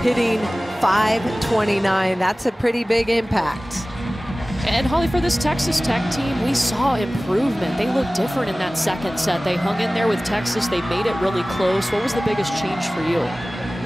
hitting 529. That's a pretty big impact. And Holly, for this Texas Tech team, we saw improvement. They looked different in that second set. They hung in there with Texas. They made it really close. What was the biggest change for you?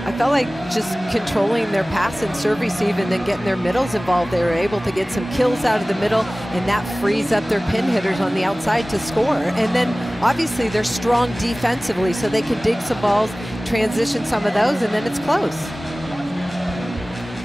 I felt like just controlling their pass and serve receive and then getting their middles involved. They were able to get some kills out of the middle, and that frees up their pin hitters on the outside to score. And then obviously they're strong defensively, so they can dig some balls, transition some of those, and then it's close.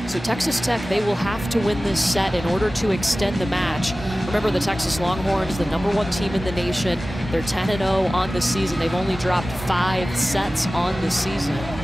So Texas Tech, they will have to win this set in order to extend the match. Remember, the Texas Longhorns, the number one team in the nation. They're 10-0 on the season. They've only dropped five sets on the season.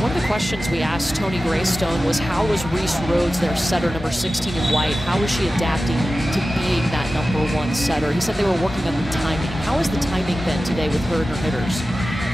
One of the questions we asked Tony Graystone was how was Reese Rhodes, their setter, number 16 in white, how was she adapting to being that number one setter? He said they were working on the timing. How has the timing been today with her and her hitters?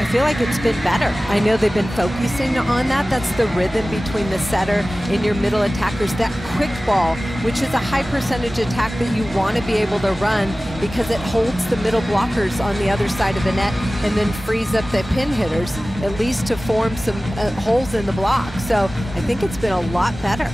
I feel like it's been better. I know they've been focusing on that. That's the rhythm between the setter and your middle attackers. That quick ball, which is a high percentage attack that you want to be able to run because it holds the middle blockers on the other side of the net and then frees up the pin hitters, at least to form some uh, holes in the block. So I think it's been a lot better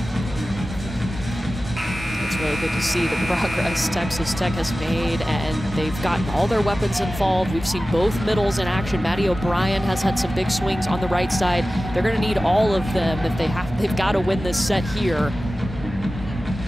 really good to see the progress Texas Tech has made, and they've gotten all their weapons involved. We've seen both middles in action. Maddie O'Brien has had some big swings on the right side. They're going to need all of them if they have. They've got to win this set here.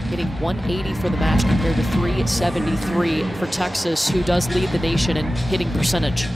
Hitting 180 for the match compared to 373 for Texas, who does lead the nation in hitting percentage.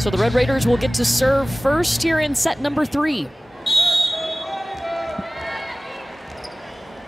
So the Red Raiders will get to serve first here in set number three.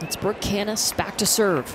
It's Brooke Kanas back to serve.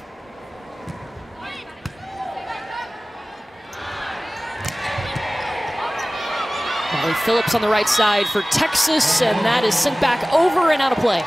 Molly Phillips on the right side for Texas, and that is sent back over and out of play.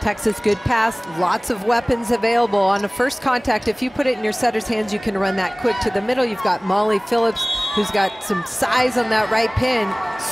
Texas good pass, lots of weapons available. On the first contact, if you put it in your setter's hands, you can run that quick to the middle. You've got Molly Phillips, who's got some size on that right pin.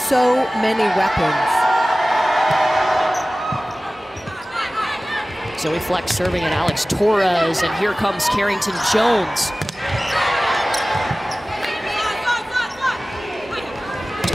So many weapons. Zoe Fleck serving at Alex Torres, and here comes Carrington Jones.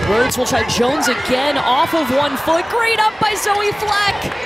Rhodes will try Jones again off of one foot. Great up by Zoe Fleck.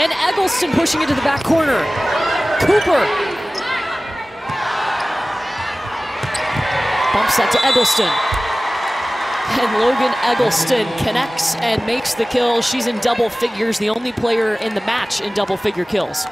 And Eggleston pushing into the back corner. Cooper. Bumps that to Eggleston. And Logan Eggleston connects and makes the kill. She's in double figures, the only player in the match in double figure kills.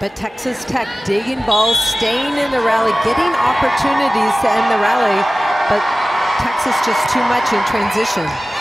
But Texas Tech digging balls, staying in the rally, getting opportunities to end the rally, but Texas just too much in transition.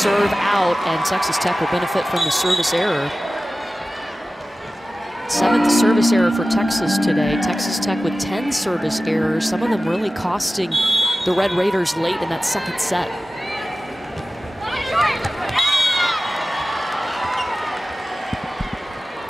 Serve out, and Texas Tech will benefit from the service error. Seventh service error for Texas today. Texas Tech with 10 service errors, some of them really costing the Red Raiders late in that second set.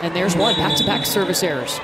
And there's one, back-to-back -back service errors.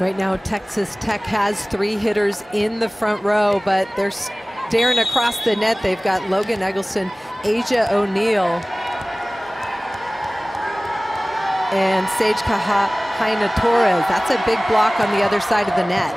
Right now, Texas Tech has three hitters in the front row, but there's staring across the net. They've got Logan Eggleston, Asjia O'Neal, and Saige Ka'aha'aina-Torres. That's a big block on the other side of the net.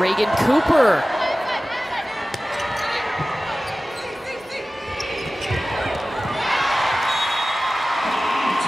Reagan Cooper.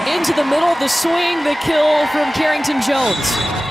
Into the middle, of the swing, the kill from Carrington Jones.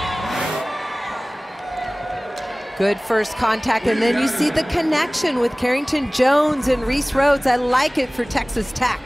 Good first contact, and then you see the connection with Carrington Jones and Reese Rhodes. I like it for Texas Tech.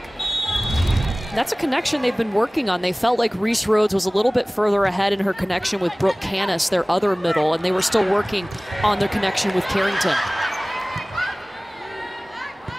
That's a connection they've been working on. They felt like Reese Rhodes was a little bit further ahead in her connection with Brooke Kanas, their other middle, and they were still working on their connection with Carrington.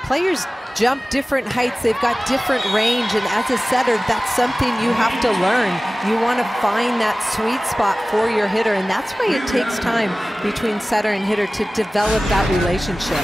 Players jump different heights. They've got different range. And as a setter, that's something you have to learn. You want to find that sweet spot for your hitter. And that's why it takes time between setter and hitter to develop that relationship.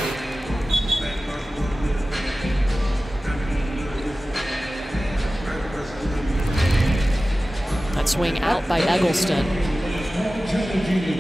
That swing out by Eggleston.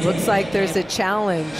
Looks like there's a challenge.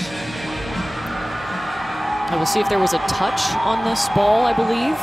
I will see if there was a touch on this ball, I believe.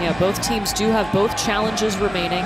Yeah, both teams do have both challenges remaining.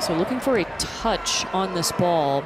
So looking for a touch on this ball.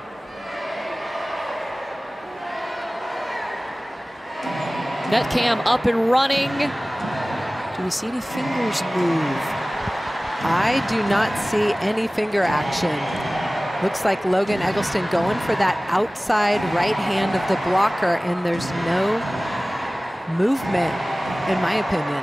Net cam up and running. Do we see any fingers move? I do not see any finger action. Looks like Logan Eggleston going for that outside right hand of the blocker, and there's no movement, in my opinion.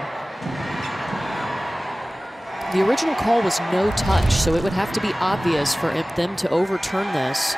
The original call was no touch, so it would have to be obvious for them to overturn this.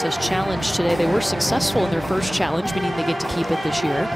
Has challenged today. They were successful in their first challenge, meaning they get to keep it this year.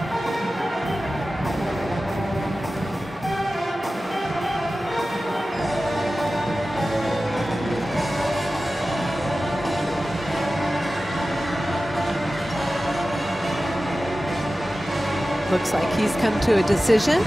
Looks like he's come to a decision.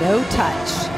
No touch.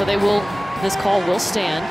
So they will, this call will stand.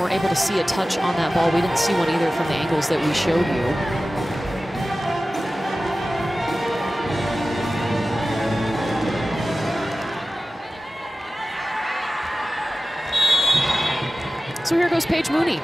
We're able to see a touch on that ball. We didn't see one either from the angles that we showed you. So here goes Paige Mooney.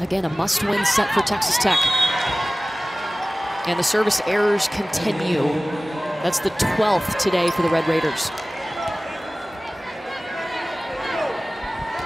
Again, a must-win set for Texas Tech. And the service errors continue. That's the 12th today for the Red Raiders.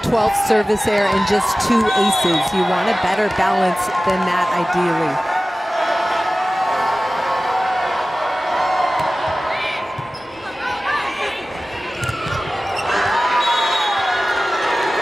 12th service error and just two aces. You want a better balance than that ideally.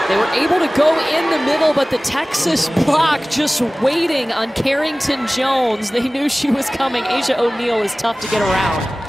They were able to go in the middle, but the Texas block just waiting on Carrington Jones. They knew she was coming. Asjia O'Neal is tough to get around.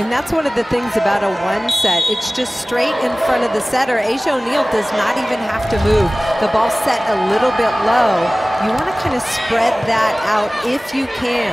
And that's one of the things about a one set. It's just straight in front of the setter. Asjia O'Neal does not even have to move. The ball set a little bit low. You want to kind of spread that out if you can.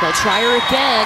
They'll try her again.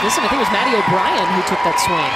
This time I think it was Maddie O'Brien who took that swing.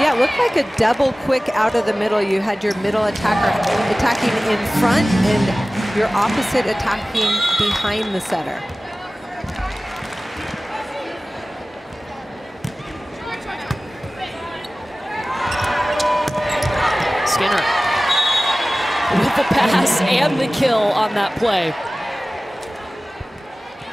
Yeah, it looked like a double quick out of the middle. You had your middle attacker attacking in front and your opposite attacking behind the setter. Skinner with the pass and the kill on that play.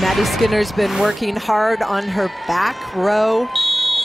Maddie Skinner's been working hard on her back row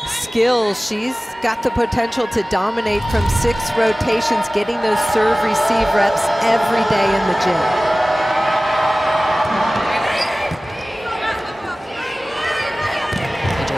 skills. She's got the potential to dominate from six rotations, getting those serve receive reps every day in the gym.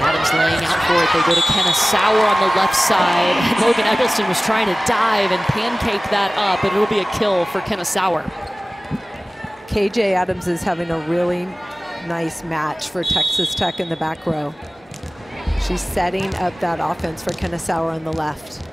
Adams laying out for it. They go to Kenna Sauer on the left side. And Logan Eggleston was trying to dive and pancake that up, and it'll be a kill for Kenna Sauer. KJ Adams is having a really nice match for Texas Tech in the back row. She's setting up that offense for Kenna Sauer on the left.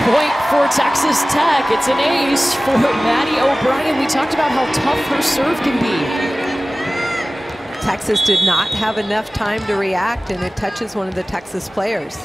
Point for Texas Tech. It's an ace for Maddie O'Brien. We talked about how tough her serve can be. Texas did not have enough time to react, and it touches one of the Texas players.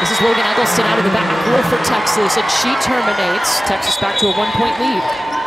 This is Logan Eggleston out of the back row for Texas, and she terminates. Texas back to a one-point lead.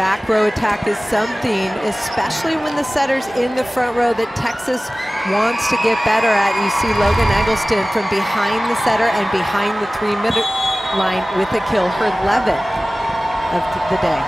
Back row attack is something, especially when the setter's in the front row that Texas wants to get better at. You see Logan Eggleston from behind the setter and behind the three-meter line with a kill, her 11th of the day.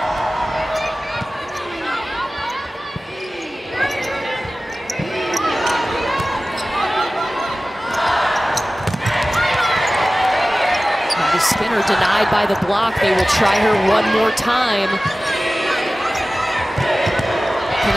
Skinner denied by the block. They will try her one more time.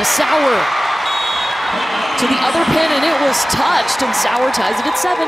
Sauer to the other pin, and it was touched, and Sauer ties it at seven.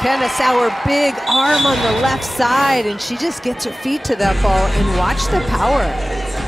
Kenna Sauer, big arm on the left side, and she just gets her feet to that ball, and watch the power.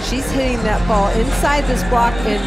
She's hitting that ball inside this block, and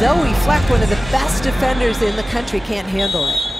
Zoe Fleck, one of the best defenders in the country, can't handle it.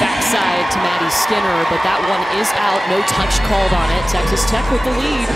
backside to Maddie Skinner, but that one is out. No touch called on it. Texas Tech with the lead.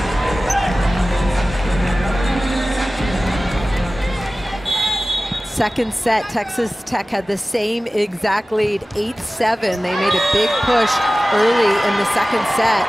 Second set, Texas Tech had the same exact lead, 8-7. They made a big push early in the second set.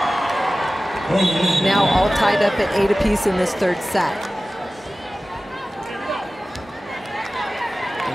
Now all tied up at eight apiece in this third set.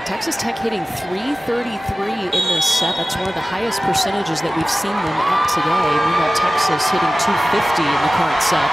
Texas Tech hitting 333 in this set. That's one of the highest percentages that we've seen them at today. Meanwhile, Texas hitting 250 in the current set.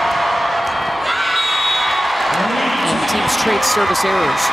And teams trade service errors.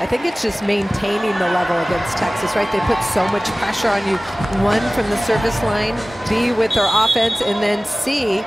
I think it's just maintaining the level against Texas, right? They put so much pressure on you. One, from the service line, B, with their offense, and then C,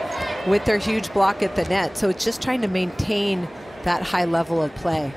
with their huge block at the net. So it's just trying to maintain that high level of play.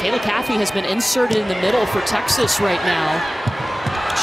Kayla Caffey has been inserted in the middle for Texas right now.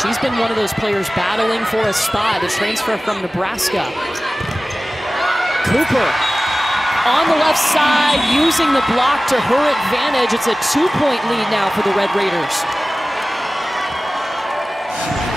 She's been one of those players battling for a spot, a transfer from Nebraska. Cooper on the left side, using the block to her advantage. It's a two-point lead now for the Red Raiders.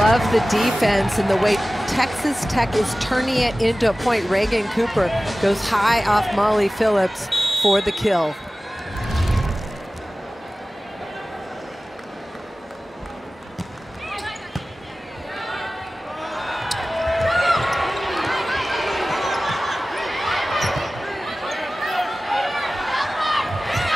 Love the defense and the way Texas Tech is turning it into a point. Reagan Cooper goes high off Molly Phillips for the kill.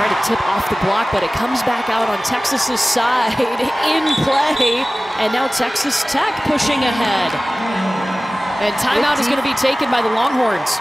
trying to tip off the block, but it comes back out on Texas's side in play. And now Texas Tech pushing ahead. And timeout is going to be taken by the Longhorns.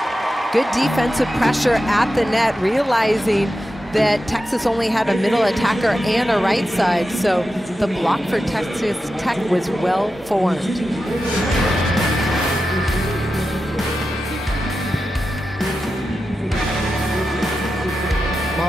Good defensive pressure at the net, realizing that Texas only had a middle attacker and a right side. So the block for Texas Tech was well formed.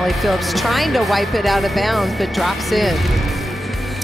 Molly Phillips trying to wipe it out of bounds, but drops in.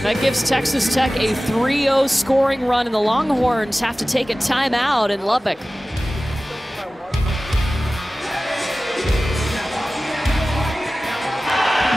That gives Texas Tech a 3-0 scoring run, and the Longhorns have to take a timeout in Lubbock.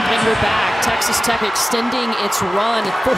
And we're back. Texas Tech extending its run 4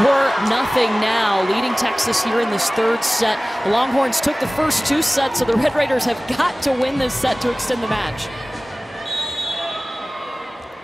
nothing now, leading Texas here in this third set. The Longhorns took the first two sets, so the Red Raiders have got to win this set to extend the match.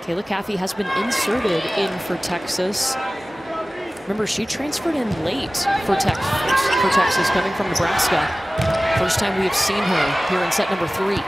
Kayla Caffey has been inserted in for Texas. Remember, she transferred in late for, Tex for Texas, coming from Nebraska. First time we have seen her here in set number three.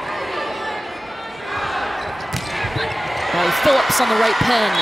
Now Phillips on the right pin.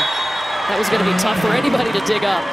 That was going to be tough for anybody to dig up.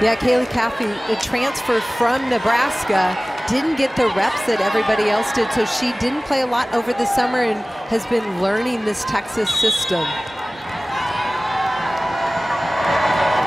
Yeah, Kayla Caffey, a transfer from Nebraska, didn't get the reps that everybody else did, so she didn't play a lot over the summer and has been learning this Texas system. If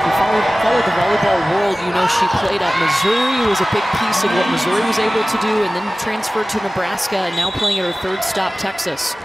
you follow, the volleyball world, you know she played at Missouri, was a big piece of what Missouri was able to do, and then transferred to Nebraska, and now playing at her third stop, Texas.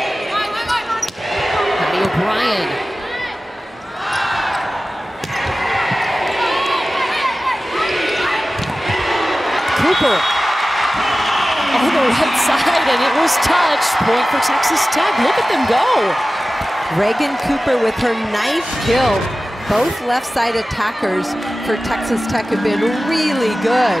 Reagan Cooper with her ninth kill. Both left side attackers for Texas Tech have been really good.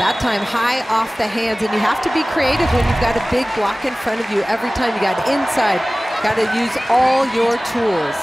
That time high off the hands, and you have to be creative when you've got a big block in front of you. Every time you got inside, got to use all your tools.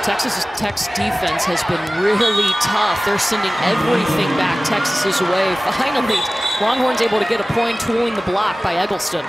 Texas Tech's defense has been really tough. They're sending everything back Texas's way. Finally, Longhorns able to get a point, tooling the block by Eggleston.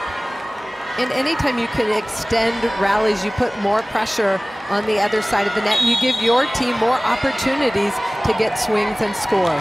And anytime you can extend rallies, you put more pressure on the other side of the net, and you give your team more opportunities to get swings and score.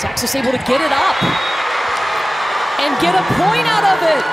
Texas able to get it up get a point out of it.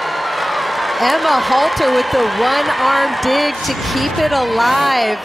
Emma Halter with the one-arm dig to keep it alive.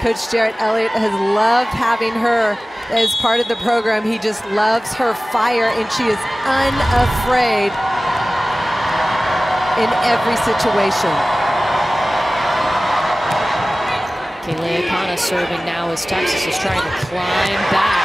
Coach Jerritt Elliott has loved having her as part of the program. He just loves her fire, and she is unafraid in every situation. Keonilei Akana serving now as Texas is trying to climb back.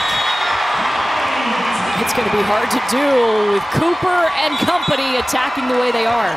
Going to be hard to do with Cooper and company attacking the way they are.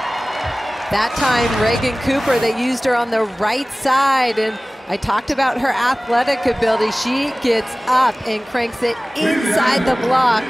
That time, Reagan Cooper, they used her on the right side, and I talked about her athletic ability. She gets up and cranks it inside the block,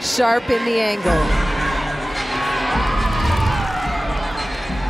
sharp in the angle.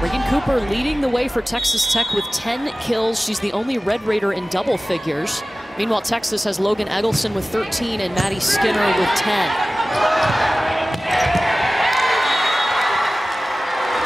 Reagan Cooper leading the way for Texas Tech with 10 kills. She's the only Red Raider in double figures. Meanwhile, Texas has Logan Eggleston with 13 and Maddie Skinner with 10.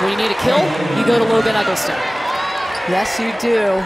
When you need a kill, you go to Logan Eggleston. Yes, you do.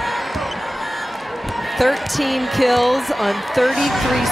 13 kills on 33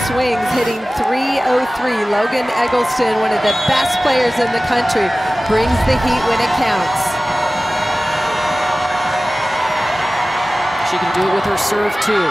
swings, hitting 303. Logan Eggleston, one of the best players in the country, brings the heat when it counts. She can do it with her serve too.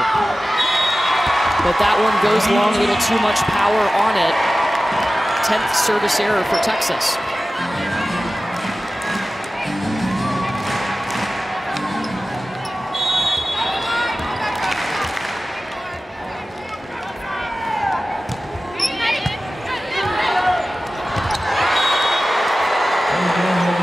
But that one goes long, a little too much power on it. 10th service error for Texas.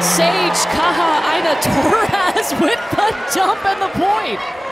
Sage Kaha Aina Torres with the jump and the point.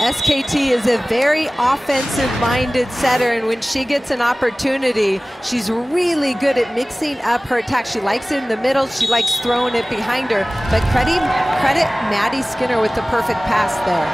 SKT is a very offensive-minded setter, and when she gets an opportunity, she's really good at mixing up her attack. She likes it in the middle. She likes throwing it behind her. But credit, credit Maddie Skinner with the perfect pass there.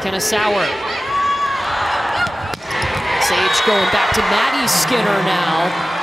Kenna Sauer. Saige going back to Maddie Skinner now.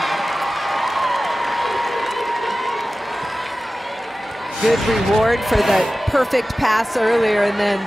Good reward for the perfect pass earlier. And then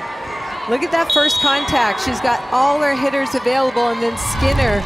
look at that first contact. She's got all her hitters available, and then Skinner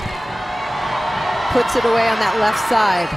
puts it away on that left side.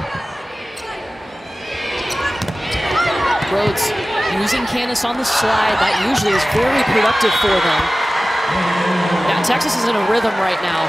Rhodes using Kanas on the slide. That usually is very productive for them. Now Texas is in a rhythm right now.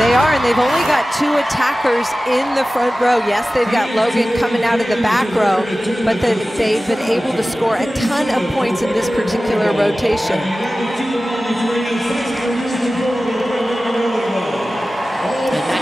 They are, and they've only got two attackers in the front row. Yes, they've got Logan coming out of the back row, but they've been able to score a ton of points in this particular rotation.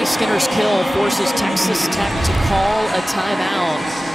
Skinner's kill forces Texas Tech to call a timeout.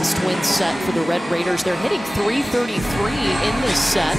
Must-win set for the Red Raiders. They're hitting 333 in this set.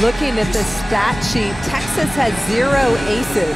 Looking at the stat sheet, Texas has zero aces.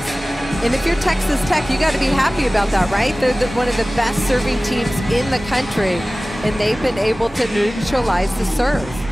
And if you're Texas Tech, you got to be happy about that, right? They're the, one of the best serving teams in the country, and they've been able to neutralize the serve.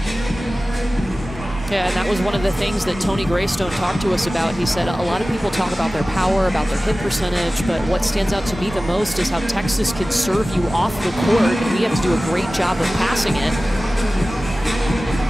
Yeah, and that was one of the things that Tony Graystone talked to us about. He said a lot of people talk about their power, about their hit percentage, but what stands out to me the most is how Texas can serve you off the court, and we have to do a great job of passing it.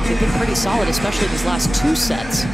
They've been pretty solid, especially these last two sets.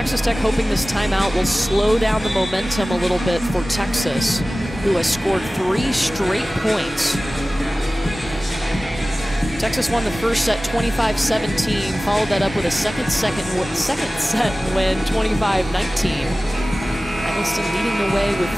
Texas Tech hoping this timeout will slow down the momentum a little bit for Texas, who has scored three straight points. Texas won the first set 25-17, followed that up with a second second second set win 25-19. Eggleston leading the way with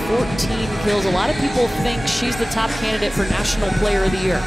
14 kills. A lot of people think she's the top candidate for National Player of the Year.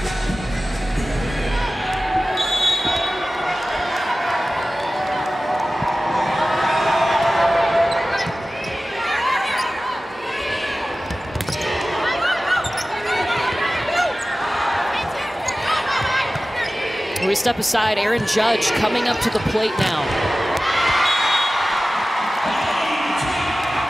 Step aside, Aaron Judge coming up to the plate now.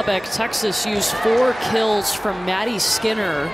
Lubbock, Texas used four kills from Maddie Skinner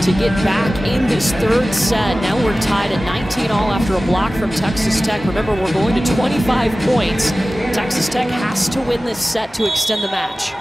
to get back in this third set. Now we're tied at 19 all after a block from Texas Tech. Remember, we're going to 25 points. Texas Tech has to win this set to extend the match.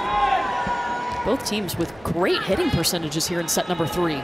Both teams with great hitting percentages here in set number three.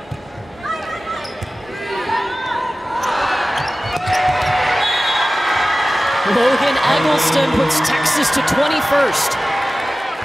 Logan Eggleston puts Texas to 21st.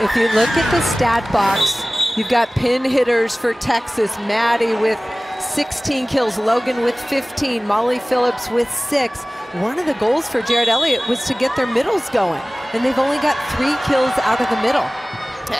If you look at the stat box, you've got pin hitters for Texas. Maddie with 16 kills, Logan with 15, Molly Phillips with six. One of the goals for Jerritt Elliott was to get their middles going, and they've only got three kills out of the middle.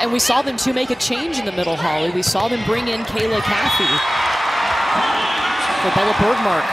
And we saw them to make a change in the middle, Holly. We saw them bring in Kayla Caffey for Bella Bergmark.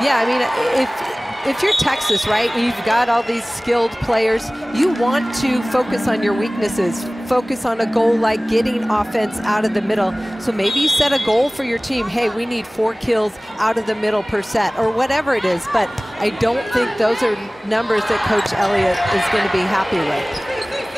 Yeah, I mean, if if you're Texas, right, you've got all these skilled players, you want to focus on your weaknesses, focus on a goal like getting offense out of the middle. So maybe you set a goal for your team. Hey, we need four kills out of the middle per set, or whatever it is. But I don't think those are numbers that Coach Elliott is going to be happy with.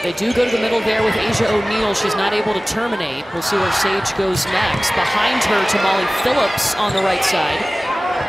They do go to the middle there with Asjia O'Neal. She's not able to terminate. We'll see where Saige goes next. Behind her, to Molly Phillips on the right side.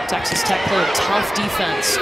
Texas Tech playing tough defense.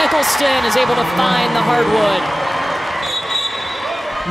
Eggleston is able to find the hardwood.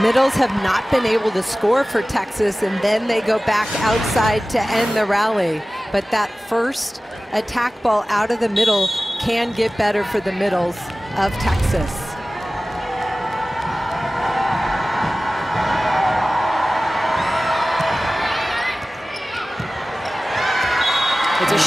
Middles have not been able to score for Texas, and then they go back outside to end the rally. But that first attack ball out of the middle can get better for the middles of Texas.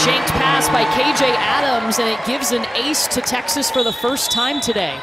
Shanked pass by KJ Adams, and it gives an ace to Texas for the first time today.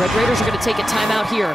Red Raiders are going to take a timeout here.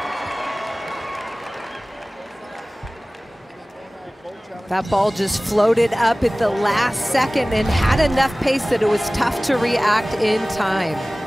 That ball just floated up at the last second and had enough pace that it was tough to react in time.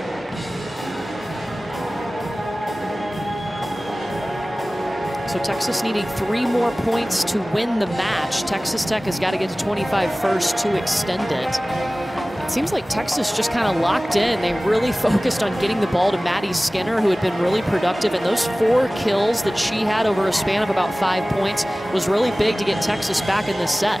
So Texas needing three more points to win the match. Texas Tech has got to get to 25 first to extend it. It seems like Texas just kind of locked in. They really focused on getting the ball to Maddie Skinner, who had been really productive. And those four kills that she had over a span of about five points was really big to get Texas back in this set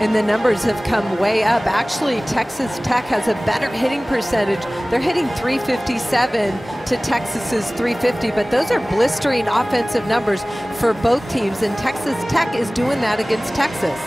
and the numbers have come way up. Actually, Texas Tech has a better hitting percentage. They're hitting 357 to Texas's 350, but those are blistering offensive numbers for both teams, and Texas Tech is doing that against Texas.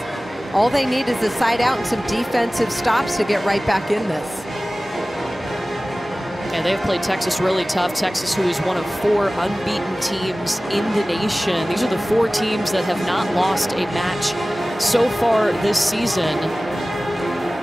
All they need is a side out and some defensive stops to get right back in this. And they've played Texas really tough. Texas, who is one of four unbeaten teams in the nation. These are the four teams that have not lost a match so far this season.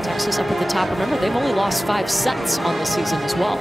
Texas up at the top. Remember, they've only lost five sets on the season as well.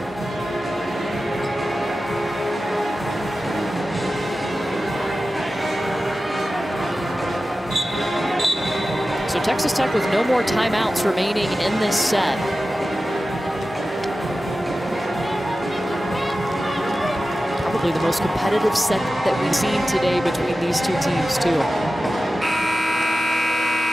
So Texas Tech with no more timeouts remaining in this set. Probably the most competitive set that we've seen today between these two teams, too.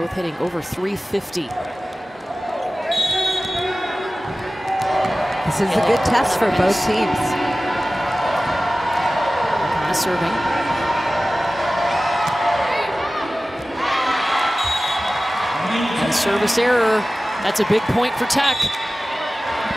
Both hitting over 350. This is a good test for both teams. Kind of serving. And service error. That's a big point for Tech.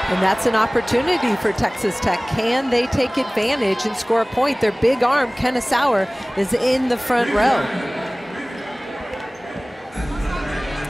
And that's an opportunity for Texas Tech. Can they take advantage and score a point? Their big arm, Kenna Sauer, is in the front row.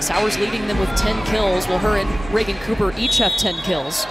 Sauer's leading them with 10 kills, while her and Reagan Cooper each have 10 kills.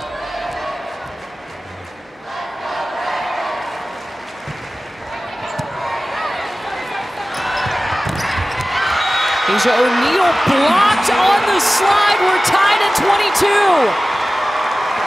Asjia O'Neal blocked on the slide. We're tied at 22.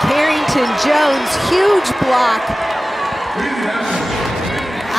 Carrington Jones, huge block.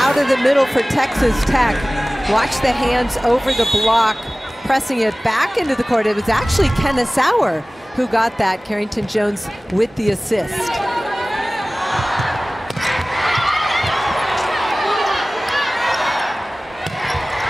Out of the middle for Texas Tech. Watch the hands over the block pressing it back into the court. It was actually Kenna Sauer who got that. Carrington Jones with the assist.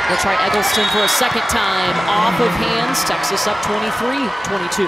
They'll try Eggleston for a second time. Off of hands, Texas up 23-22.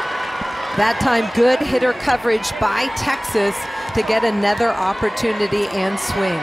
That time, good hitter coverage by Texas to get another opportunity and swing.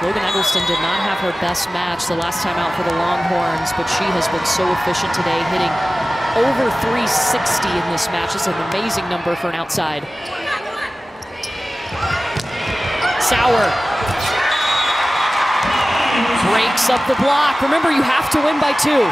Logan Eggleston did not have her best match the last time out for the Longhorns, but she has been so efficient today, hitting over 360 in this match. It's an amazing number for an outside. Sauer breaks up the block. Remember, you have to win by two.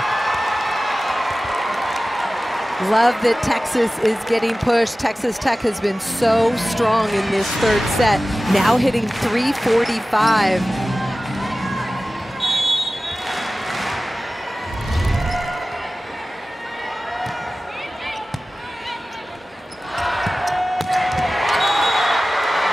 Love that Texas is getting pushed. Texas Tech has been so strong in this third set. Now hitting 345.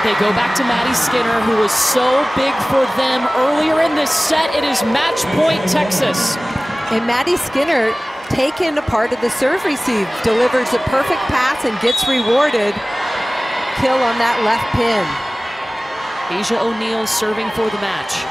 They go back to Maddie Skinner, who was so big for them earlier in this set. It is match point Texas. And Maddie Skinner, taken a part of the serve receive, delivers a perfect pass and gets rewarded. Kill on that left pin. Asjia O'Neal serving for the match.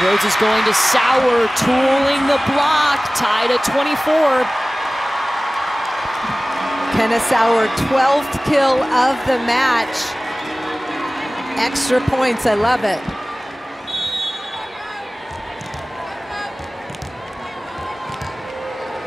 Rhodes is going to Sauer, tooling the block, tied at 24. Kenna Sauer, 12th kill of the match. Extra points, I love it.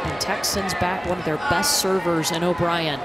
And Texans back one of their best servers in O'Brien.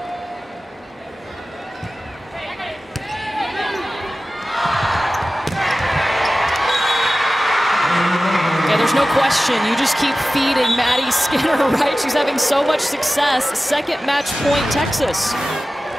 Yeah, there's no question. You just keep feeding Maddie Skinner, right? She's having so much success. Second match point, Texas.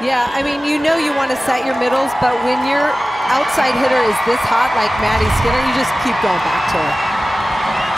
Yeah, I mean, you know you want to set your middles, but when your outside hitter is this hot like Maddie Skinner, you just keep going back to her.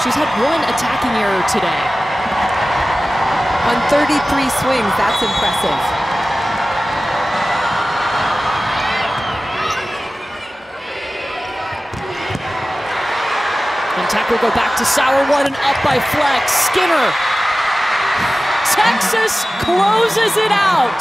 She's had one attacking error today. On 33 swings, that's impressive. And Tech will go back to Sauer one and up by Flex. Skinner. Texas closes it out.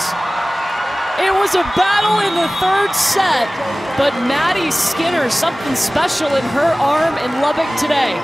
It was a battle in the third set, but Maddie Skinner, something special in her arm in Lubbock today.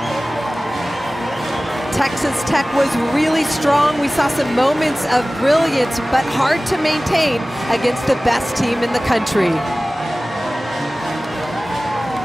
Texas Tech was really strong. We saw some moments of brilliance, but hard to maintain against the best team in the country.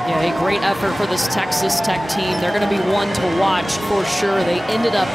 Yeah, a great effort for this Texas Tech team. They're going to be one to watch for sure. They ended up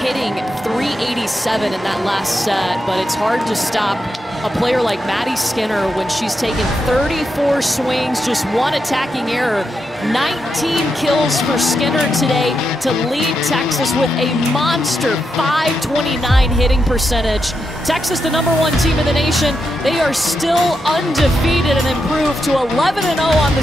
hitting 387 in that last set, but it's hard to stop a player like Maddie Skinner when she's taken 34 swings, just one attacking error. 19 kills for Skinner today to lead Texas with a monster 529 hitting percentage. Texas, the number one team in the nation, they are still undefeated and improved to 11 0 on the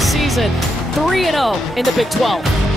season, 3 0 in the Big 12.